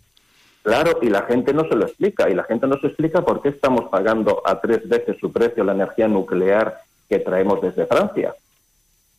Claro, y la gente no se lo explica. Y la gente no se explica por qué estamos pagando a tres veces su precio la energía nuclear que traemos desde Francia.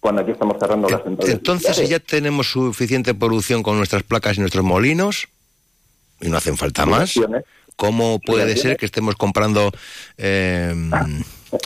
Cuando aquí estamos cerrando las centrales Entonces, si ya tenemos suficiente producción con nuestras placas y nuestros molinos, y no hacen falta más, ¿cómo puede ser que estemos comprando eh,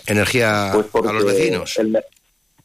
energía Pues a los vecinos? El, mer-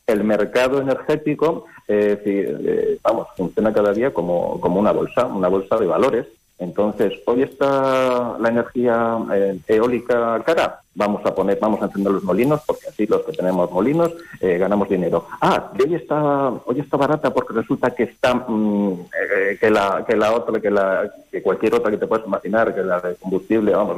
el mercado energético, eh, eh, vamos, funciona cada día como, como una bolsa, una bolsa de valores. Entonces, hoy está la energía eh, eólica cara. Vamos a poner, vamos a encender los molinos, porque así los que tenemos molinos eh, ganamos dinero. Ah, y hoy está, hoy está barata porque resulta que está mm, eh, que la que la otra, que la que cualquier otra que te puedas imaginar, que la de combustible, vamos,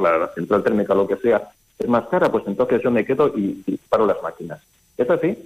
la, la central térmica, lo que sea, es más cara. Pues entonces yo me quedo y, y paro las máquinas. ¿Es así?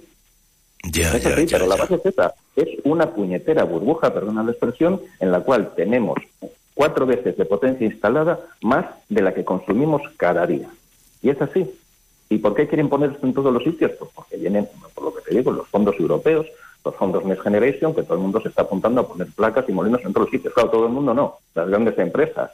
Ya, Es así, pero la base es esa. Es una puñetera burbuja, perdona la expresión, en la cual tenemos cuatro veces de potencia instalada más de la que consumimos cada día. Y es así. ¿Y por qué quieren poner esto en todos los sitios? Pues porque vienen, por lo que te digo, los fondos europeos, los fondos Next Generation, que todo el mundo se está apuntando a poner placas y molinos en todos los sitios. Claro, todo el mundo no, las grandes empresas.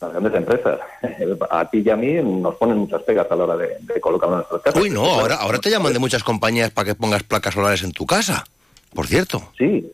Las grandes empresas. A ti y a mí nos ponen muchas pegas a la hora de, de colocar nuestras casas. Uy, no, ahora, ahora te llaman de muchas compañías para que pongas placas solares en tu casa, por cierto. Sí,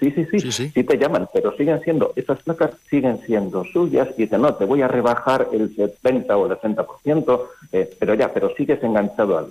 sí, sí, sí, sí, te llaman, pero siguen siendo, esas placas siguen siendo suyas y dicen, no, te voy a rebajar el 70 o el 60%, eh, pero ya, pero sigues enganchado al,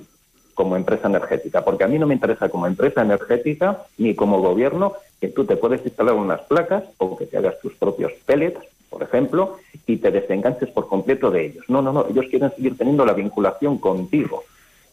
como empresa energética, porque a mí no me interesa como empresa energética ni como gobierno que tú te puedes instalar unas placas o que te hagas tus propios pellets, por ejemplo, y te desenganches por completo de ellos. No, no, no, ellos quieren seguir teniendo la vinculación contigo.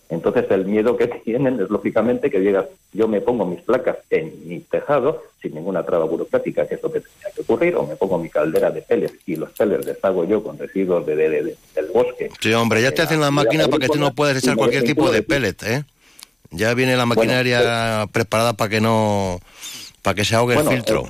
Entonces el miedo que tienen es lógicamente que digas, yo me pongo mis placas en mi tejado sin ninguna traba burocrática, que es lo que tenía que ocurrir, o me pongo mi caldera de pellets y los pellets les hago yo con residuos de, de- de- del bosque. Sí, hombre, ya te hacen la máquina para que tú no puedas echar cualquier tipo de pellet, ¿eh? Ya viene la maquinaria preparada para que no, para que se ahogue Bueno, el filtro.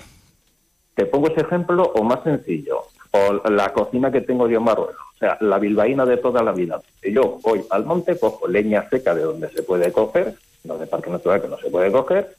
Te pongo ese ejemplo o más sencillo, o la cocina que tengo yo en Marruecos, o sea, la bilbaína de toda la vida. Yo voy al monte, cojo leña seca de donde se puede coger, no de parque natural que no se puede coger,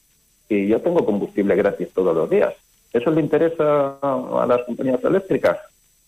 y yo tengo combustible gratis todos los días. ¿Eso le interesa a las compañías eléctricas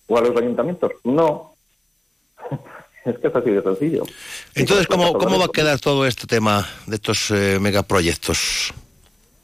o a los ayuntamientos? No. es que es así de sencillo. Entonces, ¿cómo, ¿cómo va a quedar todo este tema de estos eh, megaproyectos?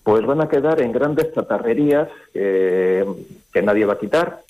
Pues van a quedar en grandes chatarrerías que, que nadie va a quitar,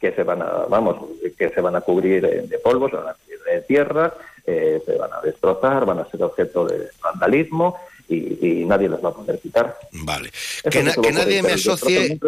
que se van a, vamos, que se van a cubrir de polvo, se van a cubrir de tierra, eh, se van a destrozar, van a ser objeto de vandalismo y, y nadie las va a poder quitar. Vale. Eso Que, na- nadie me asocie,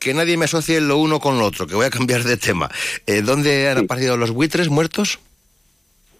que nadie me asocie lo uno con lo otro, que voy a cambiar de tema. Eh, ¿Dónde han aparecido los buitres muertos?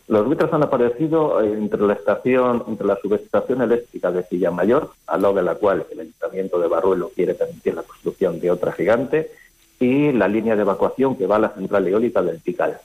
Los buitres han aparecido entre la estación, entre la subestación eléctrica de Silla Mayor, al lado de la cual el Ayuntamiento de Barruelo quiere permitir la construcción de otra gigante, y la línea de evacuación que va a la central eólica del Pical.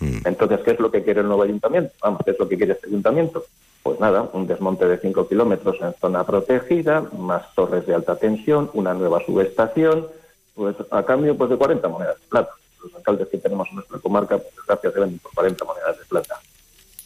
Entonces, ¿qué es lo que quiere el nuevo ayuntamiento? Vamos, ¿qué es lo que quiere este ayuntamiento? Pues nada, un desmonte de 5 kilómetros en zona protegida, más torres de alta tensión, una nueva subestación, pues a cambio pues de 40 monedas de plata. Los alcaldes que tenemos en nuestra comarca, pues gracias, se venden por 40 monedas de plata.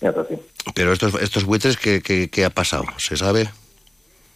Así. Pero estos, estos buitres, ¿qué, qué, qué ha pasado? ¿Se sabe?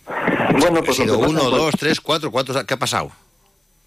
Bueno, ¿Ha pues sido que pasa, uno, dos, tres, cuatro, cuatro? ¿Qué ha pasado?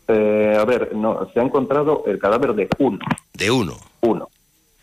Eh, a ver, no, se ha encontrado el cadáver de uno. De uno. Uno.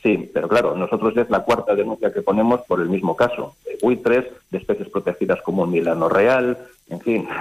Sí, pero claro, nosotros es la cuarta denuncia que ponemos por el mismo caso. De buitres, de especies protegidas como el milano real, en fin.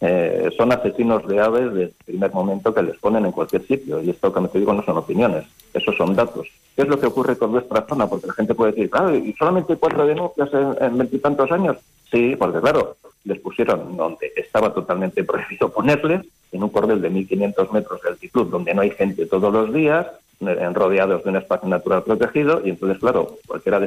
Eh, son asesinos de aves desde el primer momento que les ponen en cualquier sitio. Y esto que me te digo no son opiniones, esos son datos. ¿Qué es lo que ocurre con nuestra zona? Porque la gente puede decir, ah, ¿y solamente cuatro denuncias en en veintitantos años? Sí, porque claro, les pusieron donde estaba totalmente prohibido ponerles, en un cordel de 1.500 metros de altitud, donde no hay gente todos los días, eh, rodeados de un espacio natural protegido, y entonces, claro, cualquiera de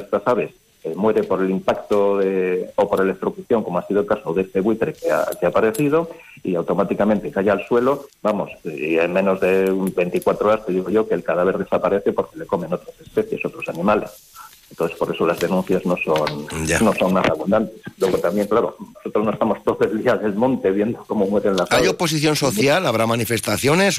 estas aves eh, muere por el impacto de- o por electrocución, como ha sido el caso de este buitre que ha, que ha aparecido, y automáticamente cae al suelo, vamos, y en menos de un 24 horas te digo yo que el cadáver desaparece porque le comen otras especies, otros animales. Entonces, por eso las denuncias no son, no son más abundantes. Luego también, claro, nosotros no estamos todo el día del monte viendo cómo mueren las ¿Hay oposición social? ¿Habrá manifestaciones?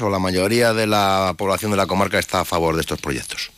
¿O la mayoría de la población de la comarca está a favor de estos proyectos?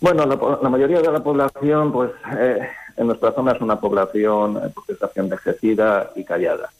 Bueno, la, la mayoría de la población, pues eh, en nuestra zona es una población, eh, desgracia, envejecida y callada.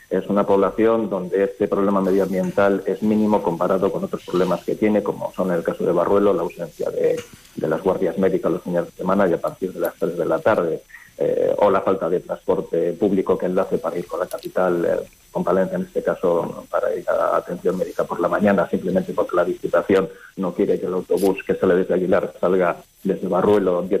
Es una población donde este problema medioambiental es mínimo comparado con otros problemas que tiene, como son el caso de Barruelo, la ausencia de, de las guardias médicas los fines de semana y a partir de las 3 de la tarde, eh, o la falta de transporte público que enlace para ir con la capital, eh, con Palencia en este caso, para ir a atención médica por la mañana, simplemente porque la Diputación no quiere que el autobús que sale desde Aguilar salga desde Barruelo 10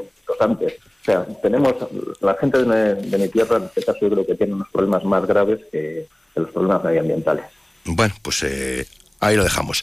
minutos antes. O sea, tenemos, la gente de, mi- tierra, en este caso, yo creo que tiene unos problemas más graves que, que los problemas medioambientales. Bueno, pues eh, ahí lo dejamos.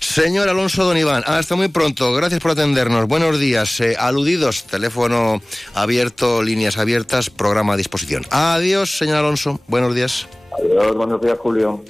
Señor Alonso Don Iván, hasta muy pronto. Gracias por atendernos. Buenos días. Eh, aludidos, teléfono abierto, líneas abiertas, programa a disposición. Adiós, señor Alonso. Buenos días. Adiós, buenos días, Julio.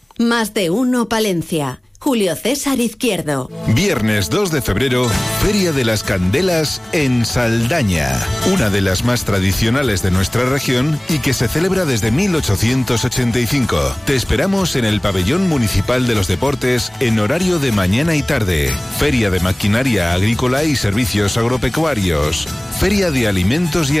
Más de uno Palencia. Julio César Izquierdo. Viernes 2 de febrero, Feria de las Candelas en Saldaña, una de las más tradicionales de nuestra región y que se celebra desde 1885. Te esperamos en el Pabellón Municipal de los Deportes en horario de mañana y tarde. Feria de Maquinaria Agrícola y Servicios Agropecuarios. Feria de Alimentos y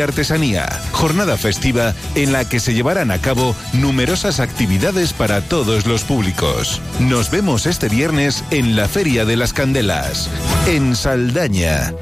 Artesanía. Jornada festiva en la que se llevarán a cabo numerosas actividades para todos los públicos. Nos vemos este viernes en la Feria de las Candelas, en Saldaña.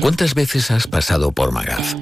¿Cuántas veces has pasado por Magaz?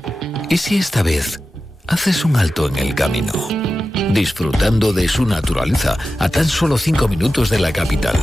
¿Y si esta vez haces un alto en el camino? Disfrutando de su naturaleza a tan solo cinco minutos de la capital.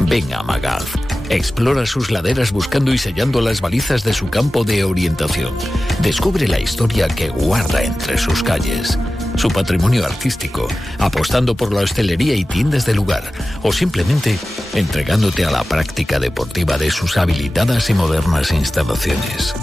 Ven a Magaz. Explora sus laderas buscando y sellando las balizas de su campo de orientación. Descubre la historia que guarda entre sus calles, su patrimonio artístico, apostando por la hostelería y tiendas del lugar, o simplemente entregándote a la práctica deportiva de sus habilitadas y modernas instalaciones.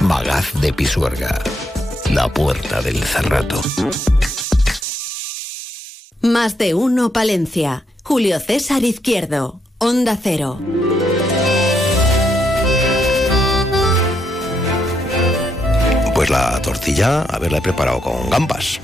Magaz de Pisuerga, la puerta del Cerrato. Más de uno Palencia. Julio César Izquierdo. Onda Cero. Pues la tortilla, haberla he preparado con gambas.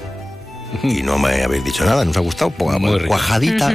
Y no me habéis dicho nada, ¿nos ha gustado? Pues, Muy cuajadita.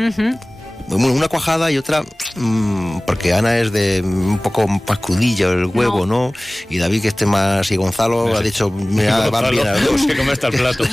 Bueno, Una cuajada y otra, mm, porque Ana es de un poco más crudillo el huevo, ¿no? Y David, que esté más, y Gonzalo ha dicho, me van bien a dos. que come hasta el plato.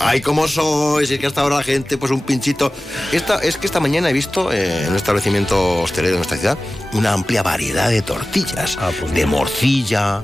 Ay, ¿cómo sois? Es que hasta ahora la gente, pues un pinchito. Esta, es que esta mañana he visto eh, en un establecimiento hostelero de nuestra ciudad una amplia variedad de tortillas. Ah, pues de morcilla,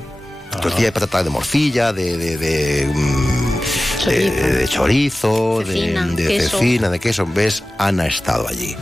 tortilla de patata de morcilla, de, de, de, mm, de- de chorizo, de, Cecina, de queso. cecina, de queso. ¿Ves? Ana ha estado allí.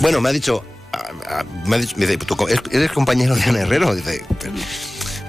Bueno, me ha dicho, me ha dicho, me dice, ¿tú ¿eres compañero de Ana Herrero? Dice,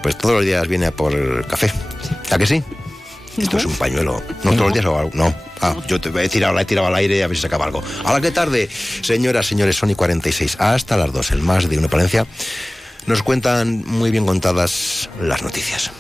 pues todos los días viene a por café. ¿A que sí? Esto es un pañuelo. No todos los días o algo. No. Ah, yo te he tirado, la he tirado al aire a ver si se acaba algo. Ahora qué tarde, señoras, señores, Sony 46. Hasta las dos, el más de una Palencia. Nos cuentan muy bien contadas las noticias.